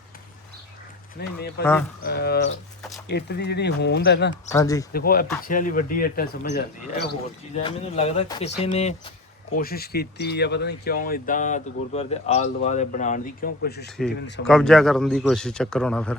ਨਹੀਂ ਨਹੀਂ ਹਾਂ। ਭਾਜੀ ਅਹ, ਇੱਟ ਦੀ ਜਿਹੜੀ ਹੋਂਦ ਹੈ ਨਾ ਹਾਂਜੀ। ਦੇਖੋ ਇਹ ਪਿੱਛੇ ਵਾਲੀ ਵੱਡੀ ਇੱਟ ਹੈ ਸਮਝ ਆਉਂਦੀ ਹੈ। ਇਹ ਹੋਰ ਚੀਜ਼ ਹੈ। ਮੈਨੂੰ ਲੱਗਦਾ ਕਿਸੇ ਨੇ ਕੋਸ਼ਿਸ਼ ਕੀਤੀ ਜਾਂ ਪਤਾ ਨਹੀਂ ਕਿਉਂ ਇਦਾਂ ਗੁਰਦੁਆਰੇ ਦੇ ਆਲ ਦੁਆਲੇ ਬਣਾਉਣ ਦੀ ਕਿਉਂ ਕੋਸ਼ਿਸ਼ ਕੀਤੀ ਮੈਨੂੰ ਠੀਕ। ਸਮਝ ਕਬਜ਼ਾ ਕਰਨ ਦੀ ਕੋਸ਼ਿਸ਼ ਚੱਕਰ ਹੋਣਾ ਫਿਰ।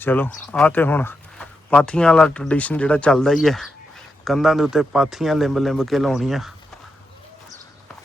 ਚਲੋ ਆ ਤੇ ਹੁਣ ਪਾਥੀਆਂ ਵਾਲਾ ਟ੍ਰੈਡੀਸ਼ਨ ਜਿਹੜਾ ਚੱਲਦਾ ਹੀ ਹੈ। ਕੰਧਾਂ ਦੇ ਉੱਤੇ ਪਾਥੀਆਂ ਲਿੰਬ ਲਿੰਬ ਕੇ ਲਾਉਣੀਆਂ।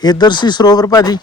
ਇੱਧਰ ਸੀ ਸਰੋਵਰ ਭਾਜੀ?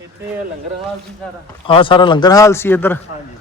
ਇੱਥੇ ਲੰਗਰ ਹਾਲ ਸੀ ਸਾਰਾ। ਆ ਸਾਰਾ ਲੰਗਰ ਹਾਲ ਸੀ ਇੱਧਰ? ਹਾਂਜੀ।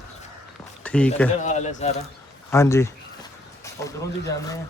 ਠੀਕ ਹੈ। ਲੰਗਰ ਹਾਲ ਹੈ ਸਾਰਾ। ਹਾਂਜੀ। ਉਧਰੋਂ ਦੀ ਜਾਂਦੇ ਆ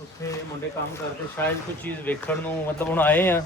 ਉੱਥੇ ਮੁੰਡੇ ਕੰਮ ਕਰਦੇ ਸ਼ਾਇਦ ਕੋਈ ਚੀਜ਼ ਵੇਖਣ ਨੂੰ ਮਤਲਬ ਹੁਣ ਆਏ ਆ।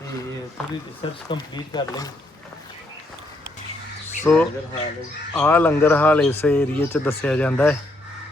ਤੇ ਪੂਰੀ ਰਿਸਰਚ ਕੰਪਲੀਟ ਕਰ ਲਈ ਸੋ ਲੰਗਰ ਆ ਲੰਗਰ ਹਾਲ ਇਸ ਏਰੀਏ 'ਚ ਦੱਸਿਆ ਜਾਂਦਾ ਹੈ।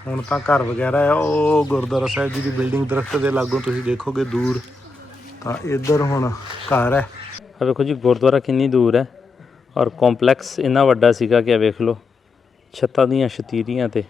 ਹੁਣ ਤਾਂ ਘਰ ਵਗੈਰਾ ਹੈ। ਉਹ ਗੁਰਦੁਆਰਾ ਸਾਹਿਬ ਜੀ ਦੀ ਬਿਲਡਿੰਗ ਦਰਖਤ ਦੇ ਲਾਗੋਂ ਤੁਸੀਂ ਦੇਖੋਗੇ ਦੂਰ। ਤਾਂ ਇੱਧਰ ਹੁਣ ਘਰ ਹੈ। ਆ ਵੇਖੋ ਜੀ, ਗੁਰਦੁਆਰਾ ਕਿੰਨੀ ਦੂਰ ਹੈ ਔਰ ਕੰਪਲੈਕਸ ਇੰਨਾ ਵੱਡਾ ਸੀਗਾ ਕਿ ਵੇਖ ਲਓ, ਛੱਤਾਂ ਦੀਆਂ, ਸ਼ਤੀਰੀਆਂ ਤੇ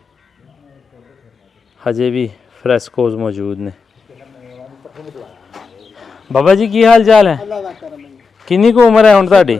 ਹਜੇ ਵੀ ਫਰੈਸਕੋਜ਼ ਮੌਜੂਦ ਨੇ। ਬਾਬਾ ਜੀ, ਕੀ ਹਾਲ ਚਾਲ ਹੈ? ਕਿੰਨੀ ਕੁ ਉਮਰ ਹੈ ਹੁਣ ਤੁਹਾਡੀ?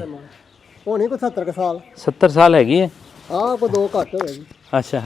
ਹੋਣੀ ਕੋ 70 ਕੁ ਸਾਲ? 70 ਸਾਲ ਹੈਗੀ ਹੈ? ਆਹ ਕੋ ਦੋ ਘੱਟ ਹੋਏ ਜੀ। ਅੱਛਾ।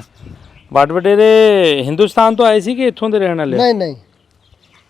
ਬਾਟ ਬਟੇਰੇ ਹਿੰਦੁਸਤਾਨ ਤੋਂ ਆਏ ਸੀ ਕਿ ਇੱਥੋਂ ਦੇ ਰਹਿਣ ਵਾਲੇ? ਨਹੀਂ ਨਹੀਂ।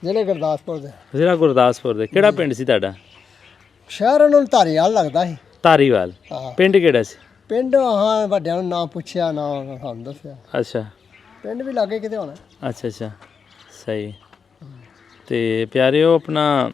ਜਿਹੜੇ ਗੁਰਦਾਸਪੁਰ ਦੇ। ਜ਼ਿਲ੍ਹਾ ਗੁਰਦਾਸਪੁਰ ਦੇ। ਕਿਹੜਾ ਪਿੰਡ ਸੀ ਤੁਹਾਡਾ? ਸ਼ਹਿਰ ਨੂੰ ਧਾਰੀਵਾਲ ਲੱਗਦਾ ਸੀ। ਧਾਰੀਵਾਲ। ਹਾਂ। ਪਿੰਡ ਕਿਹੜਾ ਸੀ? ਪਿੰਡ ਹਾਂ ਵੱਡਿਆਂ ਨੂੰ ਨਾਂ ਪੁੱਛਿਆ ਨਾ ਸਾਨੂੰ ਦੱਸਿਆ। ਅੱਛਾ। ਪਿੰਡ ਵੀ ਲਾਗੇ ਕਿਤੇ ਹੋਣਾ। ਅੱਛਾ ਅੱਛਾ। ਸਹੀ। ਤੇ ਪਿਆਰਿਓ ਆਪਣਾ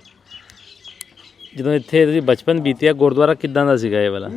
ਜਦੋਂ ਇੱਥੇ ਤੁਸੀਂ ਬਚਪਨ ਬੀਤਿਆ ਗੁਰਦੁਆਰਾ ਕਿੱਦਾਂ ਦਾ ਸੀਗਾ ਇਹ ਵਾਲਾ?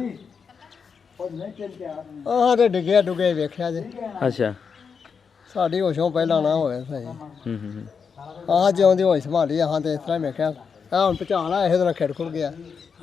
ਆਹ ਤੇ ਡਿੱਗਿਆ ਡੁੱਗੇ ਵੇਖਿਆ ਜੇ। ਅੱਛਾ। ਸਾਡੀ ਹੋਸ਼ੋਂ ਪਹਿਲਾਂ ਨਾ ਹੋਵੇ ਸਹੀ ਹੂੰ ਹੂੰ ਹੂੰ। ਆਹ ਜਿਉਂਦੀ ਹੋਸ਼ ਸੰਭਾਲੀ ਆਹ ਤੇ ਇਸ ਤਰ੍ਹਾਂ ਹੀ ਵੇਖਿਆ। ਆਹ ਹੁਣ ਪਛਾਣ ਆ ਇਹਦੇ ਨਾਲ ਖਿੜ ਖੁੜ ਗਿਆ।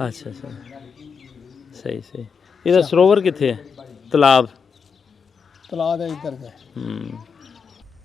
ਅੱਛਾ ਅੱਛਾ। ਸਹੀ ਸਹੀ। ਇਹਦਾ ਸਰੋਵਰ ਕਿੱਥੇ ਹੈ ਤਲਾਬ। ਤਲਾਅ ਦੇ ਇੱਧਰ ਦੇ ਹੂੰ।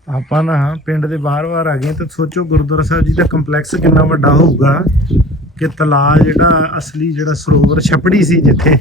ਆਪਾਂ ਨਾ ਪਿੰਡ ਦੇ ਬਾਹਰ-ਬਾਹਰ ਆ ਗਏ ਤਾਂ ਸੋਚੋ ਗੁਰਦੁਆਰਾ ਸਾਹਿਬ ਜੀ ਦਾ ਕੰਪਲੈਕਸ ਕਿੰਨਾ ਵੱਡਾ ਹੋਊਗਾ। ਕਿ ਤਲਾਅ ਜਿਹੜਾ ਅਸਲੀ ਜਿਹੜਾ ਸਰੋਵਰ ਛਪੜੀ ਸੀ ਜਿੱਥੇ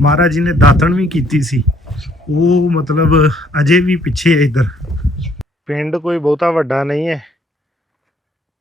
ਮਹਾਰਾਜ ਜੀ ਨੇ ਦਾਤਣ ਵੀ ਕੀਤੀ ਸੀ, ਉਹ ਮਤਲਬ ਅਜੇ ਵੀ ਪਿੱਛੇ ਹੈ ਇੱਧਰ। ਪਿੰਡ ਕੋਈ ਬਹੁਤਾ ਵੱਡਾ ਨਹੀਂ ਹੈ।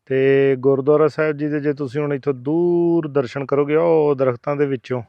ਤੇ ਗੁਰਦੁਆਰਾ ਸਾਹਿਬ ਜੀ ਦੇ ਜੇ ਤੁਸੀਂ ਹੁਣ ਇੱਥੋਂ ਦੂਰ ਦਰਸ਼ਨ ਕਰੋਗੇ, ਉਹ ਦਰਖਤਾਂ ਦੇ ਵਿੱਚੋਂ,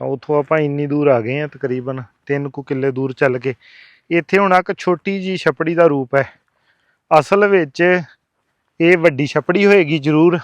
ਤਾਂ ਉੱਥੋਂ ਆਪਾਂ ਇੰਨੀ ਦੂਰ ਆ ਗਏ ਆ ਤਕਰੀਬਨ 3 ਕੁ ਕਿੱਲੇ ਦੂਰ ਚੱਲ ਕੇ। ਇੱਥੇ ਹੁਣ ਇੱਕ ਛੋਟੀ ਜੀ ਛਪੜੀ ਦਾ ਰੂਪ ਹੈ। ਅਸਲ ਵਿੱਚ ਇਹ ਵੱਡੀ ਛਪੜੀ ਹੋਏਗੀ ਜ਼ਰੂਰ।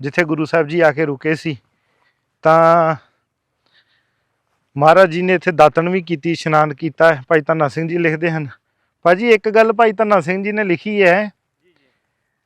ਜਿੱਥੇ ਗੁਰੂ ਸਾਹਿਬ ਜੀ ਆ ਕੇ ਰੁਕੇ ਸੀ ਤਾਂ ਮਹਾਰਾਜ ਜੀ ਨੇ ਇੱਥੇ ਦਾਤਣ ਵੀ ਕੀਤੀ ਇਸ਼ਨਾਨ ਕੀਤਾ। ਭਾਈ ਧੰਨਾ ਸਿੰਘ ਜੀ ਲਿਖਦੇ ਹਨ। ਭਾਜੀ ਇੱਕ ਗੱਲ ਭਾਈ ਧੰਨਾ ਸਿੰਘ ਜੀ ਨੇ ਲਿਖੀ ਹੈ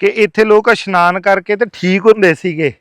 ਕਿ ਇੱਥੇ ਲੋਕ ਇਸ਼ਨਾਨ ਕਰਕੇ ਤੇ ਠੀਕ ਹੁੰਦੇ ਸੀਗੇ।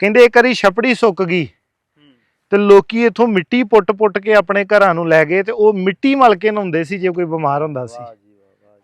ਕਹਿੰਦੇ ਇੱਕ ਵਾਰੀ ਛਪੜੀ ਸੁੱਕ ਗਈ ਤੇ ਲੋਕੀ ਇਥੋਂ ਮਿੱਟੀ ਪੁੱਟ-ਪੁੱਟ ਕੇ ਆਪਣੇ ਘਰਾਂ ਨੂੰ ਲੈ ਗਏ ਤੇ ਉਹ ਮਿੱਟੀ ਮਲ ਕੇ ਨਹਾਉਂਦੇ ਸੀ ਜੇ ਕੋਈ ਬਿਮਾਰ ਹੁੰਦਾ ਸੀ।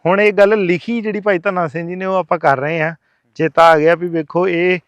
ਹੁਣ ਇਹ ਗੱਲ ਲਿਖੀ ਜਿਹੜੀ ਭਾਈ ਧੰਨਾ ਸਿੰਘ ਜੀ ਨੇ ਉਹ ਆਪਾਂ ਕਰ ਰਹੇ ਆ ਚੇਤਾ ਆ ਗਿਆ ਵੀ ਵੇਖੋ ਇਹ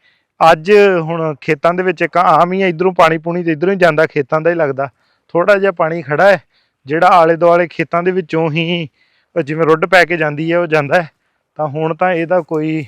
ਅੱਜ ਹੁਣ ਖੇਤਾਂ ਦੇ ਵਿੱਚ ਇੱਕ ਆਮ ਹੀ ਆ, ਇਧਰੋਂ ਪਾਣੀ ਪੂਣੀ ਤੇ ਇਧਰੋਂ ਹੀ ਜਾਂਦਾ, ਖੇਤਾਂ ਦਾ ਹੀ ਲੱਗਦਾ। ਥੋੜਾ ਜਿਹਾ ਪਾਣੀ ਖੜਾ ਹੈ, ਜਿਹੜਾ ਆਲੇ ਦੁਆਲੇ ਖੇਤਾਂ ਦੇ ਵਿੱਚੋਂ ਹੀ ਜਿਵੇਂ ਰੁੱਡ ਪੈ ਕੇ ਜਾਂਦੀ ਹੈ, ਉਹ ਜਾਂਦਾ ਤਾਂ ਹੁਣ ਤਾਂ ਇਹਦਾ ਕੋਈ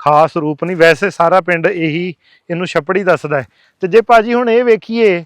ਖਾਸ ਰੂਪ ਨਹੀਂ। ਵੈਸੇ ਸਾਰਾ ਪਿੰਡ ਇਹੀ ਇਹਨੂੰ ਛਪੜੀ ਦੱਸਦਾ ਹੈ। ਤੇ ਜੇ ਭਾਜੀ ਹੁਣ ਇਹ ਵੇਖੀਏ,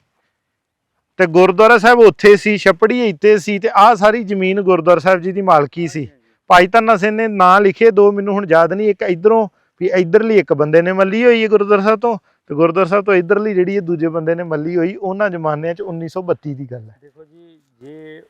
ਤੇ ਗੁਰਦੁਆਰਾ ਸਾਹਿਬ ਉੱਥੇ ਸੀ, ਛਪੜੀ ਇੱਥੇ ਸੀ, ਤੇ ਆਹ ਸਾਰੀ ਜ਼ਮੀਨ ਗੁਰਦੁਆਰਾ ਸਾਹਿਬ ਜੀ ਦੀ ਮਾਲਕੀ ਸੀ। ਭਾਈ ਧੰਨਾ ਸਿੰਘ ਨੇ ਨਾਂ ਲਿਖੇ, ਦੋ ਮੈਨੂੰ ਹੁਣ ਯਾਦ ਨਹੀਂ, ਇੱਕ ਇਧਰੋਂ ਵੀ ਇਧਰਲੀ ਇੱਕ ਬੰਦੇ ਨੇ ਮੱਲੀ ਹੋਈ ਹੈ ਗੁਰਦੁਆਰਾ ਸਾਹਿਬ ਤੋਂ ਤੇ ਗੁਰਦੁਆਰਾ ਸਾਹਿਬ ਤੋਂ ਇਧਰਲੀ ਜਿਹੜੀ ਇਹ ਦੂਜੇ ਬੰਦੇ ਨੇ ਮੱਲੀ ਹੋਈ ਉਹਨਾਂ ਜ਼ਮਾਨਿਆਂ 'ਚ 1932 ਦੀ ਗੱਲ ਹੈ। ਦੇਖੋ ਜੀ ਜੇ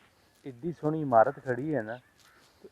ਇੱਡੀ ਸੋਹਣੀ ਇਮਾਰਤ ਖੜੀ ਹੈ ਨਾ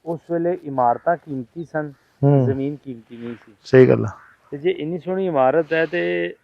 ਉਸ ਵੇਲੇ ਇਮਾਰਤਾਂ ਕੀਮਤੀ ਸਨ ਹੂੰ। ਜ਼ਮੀਨ ਕੀਮਤੀ ਨਹੀਂ ਸੀ। ਸਹੀ ਗੱਲ ਆ। ਤੇ ਜੇ ਇੰਨੀ ਸੋਹਣੀ ਇਮਾਰਤ ਹੈ ਤੇ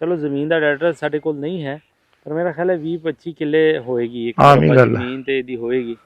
ਚਲੋ ਜ਼ਮੀਨ ਦਾ ਡਾਟਾ ਸਾਡੇ ਕੋਲ ਨਹੀਂ ਹੈ ਪਰ ਮੇਰਾ ਖਿਆਲ ਹੈ 20 25 ਕਿੱਲੇ ਹੋਏਗੀ ਇੱਕ ਹੀ ਹੈ। ਜ਼ਮੀਨ ਤੇ ਇਹਦੀ ਹੋਏਗੀ।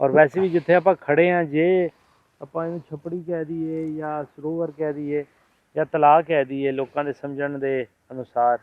ਔਰ ਵੈਸੇ ਵੀ ਜਿੱਥੇ ਆਪਾਂ ਖੜੇ ਆ ਜੇ ਆਪਾਂ ਇਹਨੂੰ ਛਪੜੀ ਕਹਿ ਦਈਏ ਜਾਂ ਸਰੋਵਰ ਕਹਿ ਦਈਏ ਜਾਂ ਤਲਾਅ ਕਹਿ ਦਈਏ ਲੋਕਾਂ ਦੇ ਸਮਝਣ ਦੇ ਅਨੁਸਾਰ।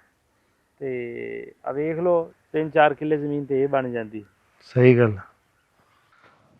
ਤੇ ਆ ਵੇਖ ਲਓ 3-4 ਕਿੱਲੇ ਜ਼ਮੀਨ ਤੇ ਇਹ ਬਣ ਜਾਂਦੀ। ਸਹੀ ਗੱਲ।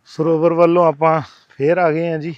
ਸਰੋਵਰ ਵੱਲੋਂ ਆਪਾਂ ਫੇਰ ਆ ਗਏ ਆ ਜੀ।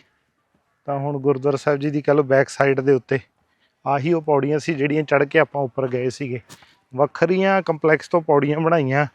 ਤਾਂ ਹੁਣ ਗੁਰਦੁਆਰਾ ਸਾਹਿਬ ਜੀ ਦੀ ਕਹ ਲਓ ਬੈਕ ਸਾਈਡ ਦੇ ਉੱਤੇ। ਆਹੀ ਉਹ ਪੌੜੀਆਂ ਸੀ ਜਿਹੜੀਆਂ ਚੜ ਕੇ ਆਪਾਂ ਉੱਪਰ ਗਏ ਸੀਗੇ। ਵੱਖਰੀਆਂ ਕੰਪਲੈਕਸ ਤੋਂ ਪੌੜੀਆਂ ਬਣਾਈਆਂ।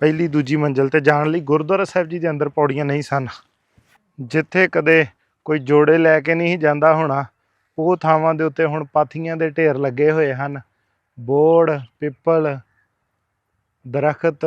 ਪਹਿਲੀ ਦੂਜੀ ਮੰਜ਼ਲ ਤੇ ਜਾਣ ਲਈ ਗੁਰਦੁਆਰਾ ਸਾਹਿਬ ਜੀ ਦੇ ਅੰਦਰ ਪੌੜੀਆਂ ਨਹੀਂ ਸਨ। ਜਿੱਥੇ ਕਦੇ ਕੋਈ ਜੋੜੇ ਲੈ ਕੇ ਨਹੀਂ ਜਾਂਦਾ ਹੋਣਾ, ਉਹ ਥਾਵਾਂ ਦੇ ਉੱਤੇ ਹੁਣ ਪਾਥੀਆਂ ਦੇ ਢੇਰ ਲੱਗੇ ਹੋਏ ਹਨ। ਬੋੜ, ਪਿੱਪਲ, ਦਰਖਤ,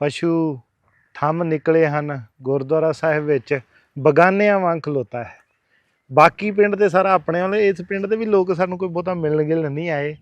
ਪਸ਼ੂ ਥੰਮ ਨਿਕਲੇ ਹਨ। ਗੁਰਦੁਆਰਾ ਸਾਹਿਬ ਵਿੱਚ ਬਗਾਨਿਆਂ ਵਾਂਗ ਖਲੋਤਾ ਹੈ। ਬਾਕੀ ਪਿੰਡ ਦੇ ਸਾਰਾ ਆਪਣੇ ਵਾਲੇ, ਇਸ ਪਿੰਡ ਦੇ ਵੀ ਲੋਕ ਸਾਨੂੰ ਕੋਈ ਬਹੁਤਾ ਮਿਲਣ ਗਿਲਣ ਨਹੀਂ ਆਏ।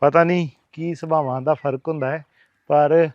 ਪਤਾ ਨਹੀਂ ਕੀ ਸੁਭਾਵਾਂ ਦਾ ਫ਼ਰਕ ਹੁੰਦਾ ਹੈ, ਪਰ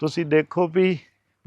ਤੁਸੀਂ ਦੇਖੋ ਵੀ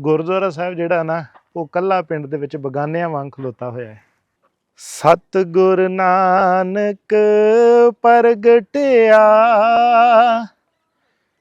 ਗੁਰਦੁਆਰਾ ਸਾਹਿਬ ਜਿਹੜਾ ਨਾ ਉਹ ਕੱਲਾ ਪਿੰਡ ਦੇ ਵਿੱਚ ਬਗਾਨਿਆਂ ਵਾਂਗ ਖਲੋਤਾ ਹੋਇਆ ਹੈ। ਸਤਿਗੁਰ ਨਾਨਕ ਪ੍ਰਗਟਿਆ,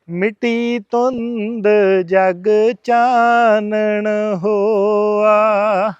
ਮਿੱਟੀ ਤੁੰਦ ਜਗ ਚਾਨਣ ਹੋਆ।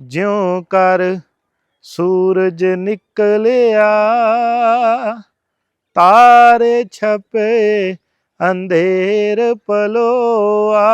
ਜਿਉ ਕਰ ਸੂਰਜ ਨਿਕਲਿਆ, ਤਾਰੇ ਛਪੇ, ਅੰਧੇਰ ਪਲੋਆ।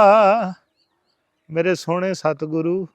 ਮੇਰੇ ਸੋਹਣੇ ਸਤਿਗੁਰੂ,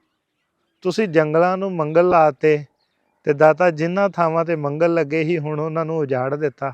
ਤੁਸੀਂ ਜੰਗਲਾਂ ਨੂੰ ਮੰਗਲ ਲਾਤੇ ਤੇ ਦਾਤਾ ਜਿਨ੍ਹਾਂ ਥਾਵਾਂ ਤੇ ਮੰਗਲ ਲੱਗੇ ਹੀ ਹੁਣ ਉਹਨਾਂ ਨੂੰ ਉਜਾੜ ਦਿੱਤਾ।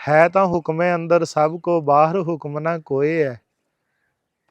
ਹੈ ਤਾਂ ਹੁਕਮੇ ਅੰਦਰ ਸਭ ਕੋ, ਬਾਹਰ ਹੁਕਮ ਨਾ ਕੋਏ ਹੈ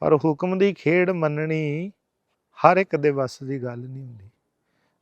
ਪਰ ਹੁਕਮ ਦੀ ਖੇਡ ਮੰਨਣੀ ਹਰ ਇੱਕ ਦੇ ਵੱਸ ਦੀ ਗੱਲ ਨਹੀਂ ਹੁੰਦੀ।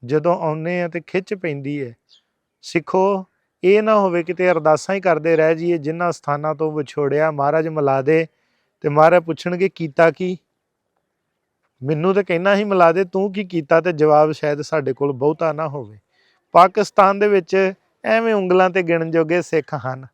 ਜਦੋਂ ਆਉਨੇ ਆ ਤੇ ਖਿੱਚ ਪੈਂਦੀ ਹੈ ਸਿੱਖੋ, ਇਹ ਨਾ ਹੋਵੇ ਕਿਤੇ ਅਰਦਾਸਾਂ ਹੀ ਕਰਦੇ ਰਹਿ ਜਾਈਏ, ਜਿਨ੍ਹਾਂ ਸਥਾਨਾਂ ਤੋਂ ਵਿਛੋੜਿਆ ਮਹਾਰਾਜ ਮਿਲਾ ਦੇ ਤੇ ਮਹਾਰਾਜ ਪੁੱਛਣਗੇ, ਕੀਤਾ ਕੀ? ਮੈਨੂੰ ਤਾਂ ਕਹਿਣਾ ਹੀ ਮਿਲਾ ਦੇ ਤੂੰ ਕੀ ਕੀਤਾ ਤੇ ਜਵਾਬ ਸ਼ਾਇਦ ਸਾਡੇ ਕੋਲ ਬਹੁਤਾ ਨਾ ਹੋਵੇ? ਪਾਕਿਸਤਾਨ ਦੇ ਵਿੱਚ ਐਵੇਂ ਉਂਗਲਾਂ ਤੇ ਗਿਣਨ ਜੋਗੇ ਸਿੱਖ ਹਨ।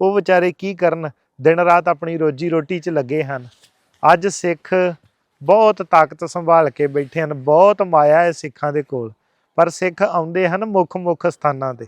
ਉਹ ਵਿਚਾਰੇ ਕੀ ਕਰਨ? ਦਿਨ ਰਾਤ ਆਪਣੀ ਰੋਜੀ ਰੋਟੀ 'ਚ ਲੱਗੇ ਹਨ। ਅੱਜ ਸਿੱਖ ਬਹੁਤ ਤਾਕਤ ਸੰਭਾਲ ਕੇ ਬੈਠੇ ਹਨ, ਬਹੁਤ ਮਾਇਆ ਹੈ ਸਿੱਖਾਂ ਦੇ ਕੋਲ। ਪਰ ਸਿੱਖ ਆਉਂਦੇ ਹਨ ਮੁੱਖ ਮੁੱਖ ਸਥਾਨਾਂ ਤੇ।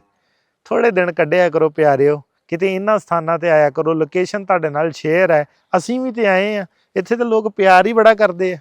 ਥੋੜੇ ਦਿਨ ਕੱਢਿਆ ਕਰੋ ਪਿਆਰਿਓ, ਕਿਤੇ ਇਹਨਾਂ ਸਥਾਨਾਂ ਤੇ ਆਇਆ ਕਰੋ। ਲੋਕੇਸ਼ਨ ਤੁਹਾਡੇ ਨਾਲ ਸ਼ੇਅਰ ਹੈ। ਅਸੀਂ ਵੀ ਤੇ ਆਏ ਆ ਇੱਥੇ ਤੇ ਲੋਕ ਪਿਆਰ ਹੀ ਬੜਾ ਕਰਦੇ ਆ।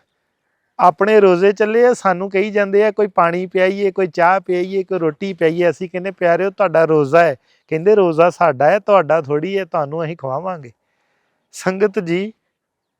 ਆਪਣੇ ਰੋਜ਼ੇ ਚੱਲੇ ਆ, ਸਾਨੂੰ ਕਹੀ ਜਾਂਦੇ ਆ, ਕੋਈ ਪਾਣੀ ਪਿਆਈਏ, ਕੋਈ ਚਾਹ ਪਿਆਈਏ, ਕੋਈ ਰੋਟੀ ਪਿਆਈਏ, ਅਸੀਂ ਕਹਿੰਦੇ ਪਿਆਰਿਓ, ਤੁਹਾਡਾ ਰੋਜ਼ਾ ਹੈ। ਕਹਿੰਦੇ ਰੋਜ਼ਾ ਸਾਡਾ ਹੈ, ਤੁਹਾਡਾ ਥੋੜੀ ਹੈ, ਤੁਹਾਨੂੰ ਅਸੀਂ ਖਵਾਵਾਂਗੇ। ਸੰਗਤ ਜੀ,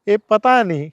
ਇਹ ਪਤਾ ਨਹੀਂ।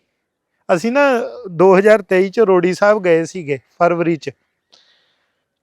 ਅਸੀਂ ਨਾ 2023 ਚ ਰੋੜੀ ਸਾਹਿਬ ਗਏ ਸੀਗੇ, ਫਰਵਰੀ ਚ।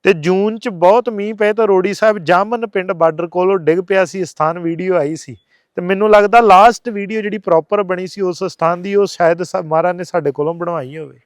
ਤੇ ਜੂਨ ਚ ਬਹੁਤ ਮੀਂਹ ਪਏ, ਤਾਂ ਰੋੜੀ ਸਾਹਿਬ ਜਾਮਨ ਪਿੰਡ ਬਾਰਡਰ ਕੋਲੋਂ ਡਿੱਗ ਪਿਆ ਸੀ, ਸਥਾਨ ਵੀਡੀਓ ਆਈ ਸੀ। ਤੇ ਮੈਨੂੰ ਲੱਗਦਾ ਲਾਸਟ ਵੀਡੀਓ ਜਿਹੜੀ ਪ੍ਰੋਪਰ ਬਣੀ ਸੀ ਉਸ ਸਥਾਨ ਦੀ, ਉਹ ਸ਼ਾਇਦ ਸਾ- ਮਹਾਰਾਜ ਨੇ ਸਾਡੇ ਕੋਲੋਂ ਬਣਵਾਈ ਹੋਵੇ।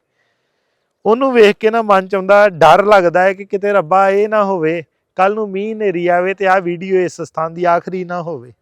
ਉਹਨੂੰ ਵੇਖ ਕੇ ਨਾ ਮਨ ਚ ਆਉਂਦਾ, ਡਰ ਲੱਗਦਾ ਹੈ ਕਿ ਕਿਤੇ ਰੱਬਾ ਇਹ ਨਾ ਹੋਵੇ ਕੱਲ ਨੂੰ ਮੀਂਹ ਨੇਰੀ ਆਵੇ ਤੇ ਆਹ ਵੀਡੀਓ ਇਸ ਸਥਾਨ ਦੀ ਆਖਰੀ ਨਾ ਹੋਵੇ।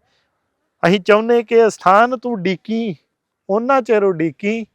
ਅਸੀਂ ਚਾਹੁੰਦੇ ਕਿ ਇਹ ਸਥਾਨ ਤੂੰ ਡੀਕੀ, ਉਹਨਾਂ ਚਿਰ ਉਡੀਕੀ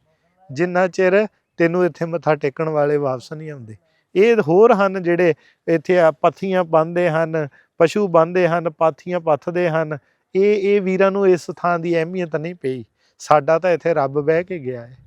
ਜਿੰਨਾ ਚਿਰ ਤੈਨੂੰ ਇੱਥੇ ਮੱਥਾ ਟੇਕਣ ਵਾਲੇ ਵਾਪਸ ਨਹੀਂ ਆਉਂਦੇ। ਇਹ ਹੋਰ ਹਨ ਜਿਹੜੇ ਇੱਥੇ ਆ, ਪੱਥੀਆਂ ਬੰਨਦੇ ਹਨ, ਪਸ਼ੂ ਬੰਨਦੇ ਹਨ, ਪਾਥੀਆਂ ਪੱਥਦੇ ਹਨ ਇਹ ਇਹ ਵੀਰਾਂ ਨੂੰ ਇਸ ਥਾਂ ਦੀ ਅਹਿਮੀਅਤ ਨਹੀਂ ਪਈ। ਸਾਡਾ ਤਾਂ ਇੱਥੇ ਰੱਬ ਬਹਿ ਕੇ ਗਿਆ ਹੈ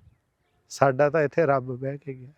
ਸਾਡਾ ਤਾਂ ਇੱਥੇ ਰੱਬ ਬਹਿ ਕੇ ਗਿਆ ਹੈ।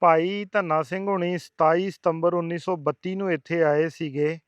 ਭਾਈ ਧੰਨਾ ਸਿੰਘ ਹੁਣੀ 27 ਸਤੰਬਰ 1932 ਨੂੰ ਇੱਥੇ ਆਏ ਸੀਗੇ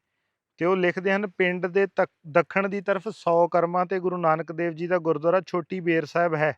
ਤੇ ਉਹ ਲਿਖਦੇ ਹਨ, ਪਿੰਡ ਦੇ ਤਕ- ਦੱਖਣ ਦੀ ਤਰਫ 100 ਕਰਮਾਂ ਤੇ ਗੁਰੂ ਨਾਨਕ ਦੇਵ ਜੀ ਦਾ ਗੁਰਦੁਆਰਾ ਛੋਟੀ ਬੇਰ ਸਾਹਿਬ ਹੈ।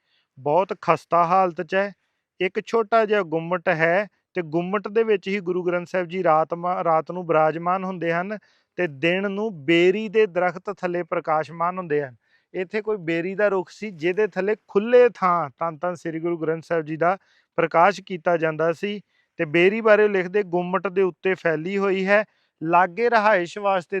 ਬਹੁਤ ਖਸਤਾ ਹਾਲਤ 'ਚ ਹੈ। ਇੱਕ ਛੋਟਾ ਜਿਹਾ ਗੁੰਮਟ ਹੈ ਤੇ ਗੁੰਮਟ ਦੇ ਵਿੱਚ ਹੀ ਗੁਰੂ ਗ੍ਰੰਥ ਸਾਹਿਬ ਜੀ ਰਾਤ ਰਾਤ ਨੂੰ ਬਿਰਾਜਮਾਨ ਹੁੰਦੇ ਹਨ। ਤੇ ਦਿਨ ਨੂੰ ਬੇਰੀ ਦੇ ਦਰਖਤ ਥੱਲੇ ਪ੍ਰਕਾਸ਼ਮਾਨ ਹੁੰਦੇ ਹਨ। ਇੱਥੇ ਕੋਈ ਬੇਰੀ ਦਾ ਰੁੱਖ ਸੀ, ਜਿਹਦੇ ਥੱਲੇ ਖੁੱਲੇ ਥਾਂ ਧੰਨ ਧੰਨ ਸ੍ਰੀ ਗੁਰੂ ਗ੍ਰੰਥ ਸਾਹਿਬ ਜੀ ਦਾ ਪ੍ਰਕਾਸ਼ ਕੀਤਾ ਜਾਂਦਾ ਸੀ ਤੇ ਬੇਰੀ ਬਾਰੇ ਲਿਖਦੇ ਗੁੰਮਟ ਦੇ ਉੱਤੇ ਫੈਲੀ ਹੋਈ ਹੈ। ਲਾਗੇ ਰਹਾਇਸ਼ ਵਾਸਤੇ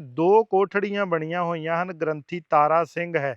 ਦੋ ਕੋਠੜੀਆਂ ਬਣੀਆਂ ਹੋਈਆਂ ਹਨ, ਗ੍ਰੰਥੀ ਤਾਰਾ ਸਿੰਘ ਹੈ।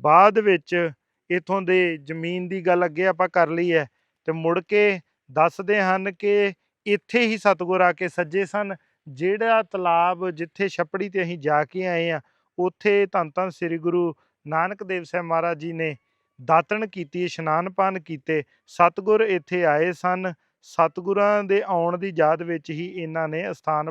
ਬਾਅਦ ਵਿੱਚ ਇਥੋਂ ਦੇ ਜ਼ਮੀਨ ਦੀ ਗੱਲ ਅੱਗੇ ਆਪਾਂ ਕਰ ਲਈ ਹੈ ਤੇ ਮੁੜ ਕੇ ਦੱਸਦੇ ਹਨ ਕਿ ਇੱਥੇ ਹੀ ਸਤਿਗੁਰ ਆ ਕੇ ਸੱਜੇ ਸਨ। ਜਿਹੜਾ ਤਲਾਬ ਜਿੱਥੇ ਛਪੜੀ ਤੇ ਅਸੀਂ ਜਾ ਕੇ ਆਏ ਆ ਉੱਥੇ ਧੰਨ ਧੰਨ ਸ੍ਰੀ ਗੁਰੂ ਨਾਨਕ ਦੇਵ ਸਾਹਿਬ ਮਹਾਰਾਜ ਜੀ ਨੇ ਦਾਤਣ ਕੀਤੀ, ਇਸ਼ਨਾਨ ਪਾਨ ਕੀਤੇ, ਸਤਿਗੁਰ ਇੱਥੇ ਆਏ ਸਨ, ਸਤਿਗੁਰਾਂ ਦੇ ਆਉਣ ਦੀ ਯਾਦ ਵਿੱਚ ਹੀ ਇਹਨਾਂ ਨੇ ਅਸਥਾਨ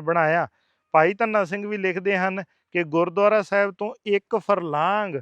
ਬਣਾਇਆ। ਭਾਈ ਧੰਨਾ ਸਿੰਘ ਵੀ ਲਿਖਦੇ ਹਨ ਕਿ ਗੁਰਦੁਆਰਾ ਸਾਹਿਬ ਤੋਂ ਇੱਕ ਫਰਲਾਂਗ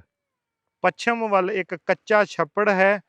ਪੱਛਮ ਵੱਲ ਇੱਕ ਕੱਚਾ ਛੱਪੜ ਹੈ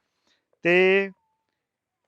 ਤੇ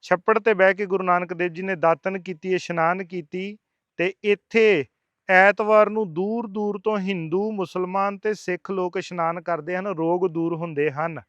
ਛੱਪੜ ਤੇ ਬਹਿ ਕੇ ਗੁਰੂ ਨਾਨਕ ਦੇਵ ਜੀ ਨੇ ਦਾਤਨ ਕੀਤੀ, ਇਸ਼ਨਾਨ ਕੀਤੀ ਤੇ ਇੱਥੇ ਐਤਵਾਰ ਨੂੰ ਦੂਰ ਦੂਰ ਤੋਂ ਹਿੰਦੂ, ਮੁਸਲਮਾਨ ਤੇ ਸਿੱਖ ਲੋਕ ਇਸ਼ਨਾਨ ਕਰਦੇ ਹਨ, ਰੋਗ ਦੂਰ ਹੁੰਦੇ ਹਨ।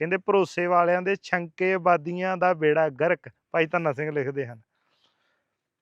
ਕਹਿੰਦੇ ਭਰੋਸੇ ਵਾਲਿਆਂ ਦੇ ਛੰਕੇ ਆਬਾਦੀਆਂ ਦਾ ਬੇੜਾ ਗਰਕ, ਭਾਈ ਧੰਨਾ ਸਿੰਘ ਲਿਖਦੇ ਹਨ।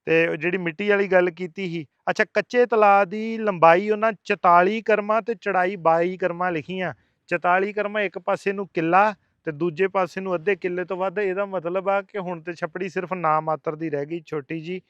ਤੇ ਜਿਹੜੀ ਮਿੱਟੀ ਵਾਲੀ ਗੱਲ ਕੀਤੀ ਸੀ, ਅੱਛਾ ਕੱਚੇ ਤਲਾਅ ਦੀ ਲੰਬਾਈ ਉਹਨਾਂ 44 ਕਰਮਾਂ ਤੇ ਚੜਾਈ 22 ਕਰਮਾਂ ਲਿਖੀਆਂ। 44 ਕਰਮਾਂ ਇੱਕ ਪਾਸੇ ਨੂੰ ਕਿੱਲਾ ਤੇ ਦੂਜੇ ਪਾਸੇ ਨੂੰ ਅੱਧੇ ਕਿੱਲੇ ਤੋਂ ਵੱਧ, ਇਹਦਾ ਮਤਲਬ ਆ ਕਿ ਹੁਣ ਤੇ ਛੱਪੜੀ ਸਿਰਫ ਨਾਂ ਮਾਤਰ ਦੀ ਰਹਿ ਗਈ, ਛੋਟੀ ਜੀ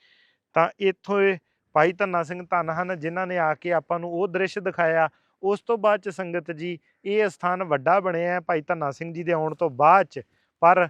ਤਾਂ ਇੱਥੋਂ ਇਹ ਭਾਈ ਧੰਨਾ ਸਿੰਘ ਧੰਨ ਹਨ, ਜਿਨ੍ਹਾਂ ਨੇ ਆ ਕੇ ਆਪਾਂ ਨੂੰ ਉਹ ਦ੍ਰਿਸ਼ ਦਿਖਾਇਆ। ਉਸ ਤੋਂ ਬਾਅਦ ਚ ਸੰਗਤ ਜੀ, ਇਹ ਸਥਾਨ ਵੱਡਾ ਬਣਿਆ ਹੈ ਭਾਈ ਧੰਨਾ ਸਿੰਘ ਜੀ ਦੇ ਆਉਣ ਤੋਂ ਬਾਅਦ ਚ। ਪਰ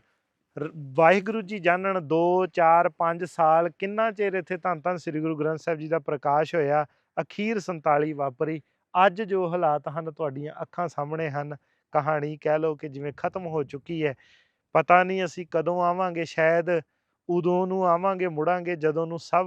ਵਾਹਿਗੁਰੂ ਜੀ ਜਾਣਨ 2 4 5 ਸਾਲ ਕਿੰਨਾ ਚਿਰ ਇੱਥੇ ਧੰਨ ਧੰਨ ਸ੍ਰੀ ਗੁਰੂ ਗ੍ਰੰਥ ਸਾਹਿਬ ਜੀ ਦਾ ਪ੍ਰਕਾਸ਼ ਹੋਇਆ, ਅਖੀਰ 47 ਵਾਪਰੀ। ਅੱਜ ਜੋ ਹਾਲਾਤ ਹਨ ਤੁਹਾਡੀਆਂ ਅੱਖਾਂ ਸਾਹਮਣੇ ਹਨ, ਕਹਾਣੀ ਕਹਿ ਲਓ ਕਿ ਜਿਵੇਂ ਖਤਮ ਹੋ ਚੁੱਕੀ ਹੈ। ਪਤਾ ਨਹੀਂ ਅਸੀਂ ਕਦੋਂ ਆਵਾਂਗੇ, ਸ਼ਾਇਦ ਉਦੋਂ ਨੂੰ ਆਵਾਂਗੇ, ਮੁੜਾਂਗੇ, ਜਦੋਂ ਨੂੰ ਸਭ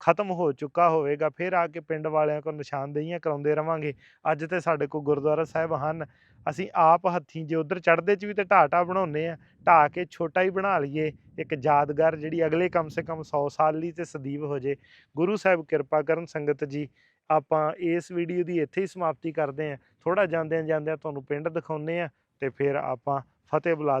ਖਤਮ ਹੋ ਚੁੱਕਾ ਹੋਵੇਗਾ, ਫਿਰ ਆ ਕੇ ਪਿੰਡ ਵਾਲਿਆਂ ਕੋਲ ਨਿਸ਼ਾਨਦੇਹੀਆਂ ਕਰਾਉਂਦੇ ਰਵਾਂਗੇ। ਅੱਜ ਤੇ ਸਾਡੇ ਕੋਲ ਗੁਰਦੁਆਰਾ ਸਾਹਿਬ ਹਨ। ਅਸੀਂ ਆਪ ਹੱਥੀਂ ਜੇ ਉਧਰ ਚੜ੍ਹਦੇ ਚ ਵੀ ਤੇ ਢਾਹ ਢਾਹ ਬਣਾਉਨੇ ਆ ਢਾਹ ਕੇ ਛੋਟਾ ਹੀ ਬਣਾ ਲਈਏ। ਇੱਕ ਯਾਦਗਾਰ ਜਿਹੜੀ ਅਗਲੇ ਕਮ ਸੇ ਕਮ 100 ਸਾਲ ਲਈ ਤੇ ਸਦੀਵ ਹੋ ਜੇ। ਗੁਰੂ ਸਾਹਿਬ ਕਿਰਪਾ ਕਰਨ ਸੰਗਤ ਜੀ, ਆਪਾਂ ਇਸ ਵੀਡੀਓ ਦੀ ਇੱਥੇ ਹੀ ਸਮਾਪਤੀ ਕਰਦੇ ਹਾਂ। ਥੋੜਾ ਜਾਂਦਿਆਂ ਜਾਂਦਿਆਂ ਤੁਹਾਨੂੰ ਪਿੰਡ ਦਿਖਾਉਨੇ ਆ ਤੇ ਫਿਰ ਆਪਾਂ ਫਤਿਹ ਬੁਲਾ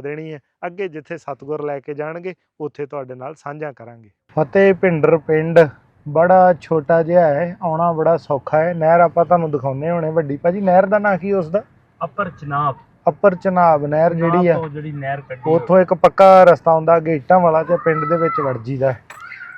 ਦੇਣੀ ਹੈ। ਅੱਗੇ ਜਿੱਥੇ ਸਤਗੁਰ ਲੈ ਕੇ ਜਾਣਗੇ ਉੱਥੇ ਤੁਹਾਡੇ ਨਾਲ ਸਾਂਝਾ ਕਰਾਂਗੇ। ਫਤਿਹ ਭਿੰਡਰ ਪਿੰਡ ਬੜਾ ਛੋਟਾ ਜਿਹਾ ਹੈ ਆਉਣਾ ਬੜਾ ਸੌਖਾ ਹੈ। ਨਹਿਰ ਆਪਾਂ ਤੁਹਾਨੂੰ ਦਿਖਾਉਨੇ ਹੋਣੇ ਵੱਡੀ। ਭਾਜੀ ਨਹਿਰ ਦਾ ਨਾਂ ਕੀ ਉਸ ਦਾ ਅਪਰ ਚਨਾਬ। ਅੱਪਰ ਚਨਾਬ ਨਹਿਰ ਜਿਹੜੀ ਆ ਤੋਂ ਜਿਹੜੀ ਨਹਿਰ ਕੱਢੀ ਉੱਥੋਂ ਇੱਕ ਪੱਕਾ ਰਸਤਾ ਆਉਂਦਾ ਗੇਟਾਂ ਵਾਲਾ ਤੇ ਪਿੰਡ ਦੇ ਵਿੱਚ ਵੜ ਜੀਦਾ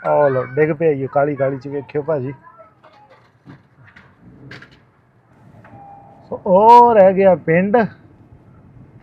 ਆਹ ਲੋ ਡਿੱਗ ਪਿਆ ਜੀ ਕਾਲੀ ਕਾਲੀ ਚ ਵੇਖਿਓ ਭਾਜੀ। ਸੋ ਉਹ ਰਹਿ ਗਿਆ ਪਿੰਡ।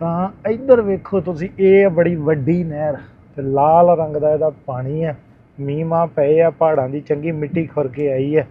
ਤਾਂ ਇੱਧਰ ਵੇਖੋ ਤੁਸੀਂ, ਇਹ ਆ ਬੜੀ ਵੱਡੀ ਨਹਿਰ ਤੇ ਲਾਲ ਰੰਗ ਦਾ ਇਹਦਾ ਪਾਣੀ ਹੈ ਮੀਂਹ ਮਾਹ ਪਏ ਆ, ਪਹਾੜਾਂ ਦੀ ਚੰਗੀ ਮਿੱਟੀ ਖੁਰ ਕੇ ਆਈ ਹੈ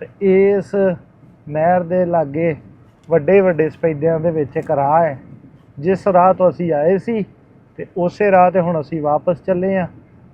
ਤੇ ਇਸ ਨਹਿਰ ਦੇ ਲਾਗੇ ਵੱਡੇ ਵੱਡੇ ਸਪੈਦਿਆਂ ਦੇ ਵਿੱਚ ਇੱਕ ਰਾਹ ਹੈ ਜਿਸ ਰਾਹ ਤੋਂ ਅਸੀਂ ਆਏ ਸੀ ਤੇ ਉਸੇ ਰਾਹ ਤੇ ਹੁਣ ਅਸੀਂ ਵਾਪਸ ਚੱਲੇ ਆ।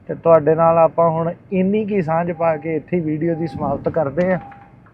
ਤੇ ਤੁਹਾਡੇ ਨਾਲ ਆਪਾਂ ਹੁਣ ਇੰਨੀ ਕੀ ਸਾਂਝ ਪਾ ਕੇ ਇੱਥੇ ਵੀਡੀਓ ਦੀ ਸਮਾਪਤ ਕਰਦੇ ਆ।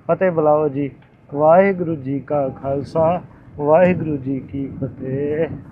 ਫਤਿਹ ਬੁਲਾਓ ਜੀ। ਵਾਹਿਗੁਰੂ ਜੀ ਕਾ ਖਾਲਸਾ। ਵਾਹਿਗੁਰੂ ਜੀ ਕੀ ਫਤਿਹ।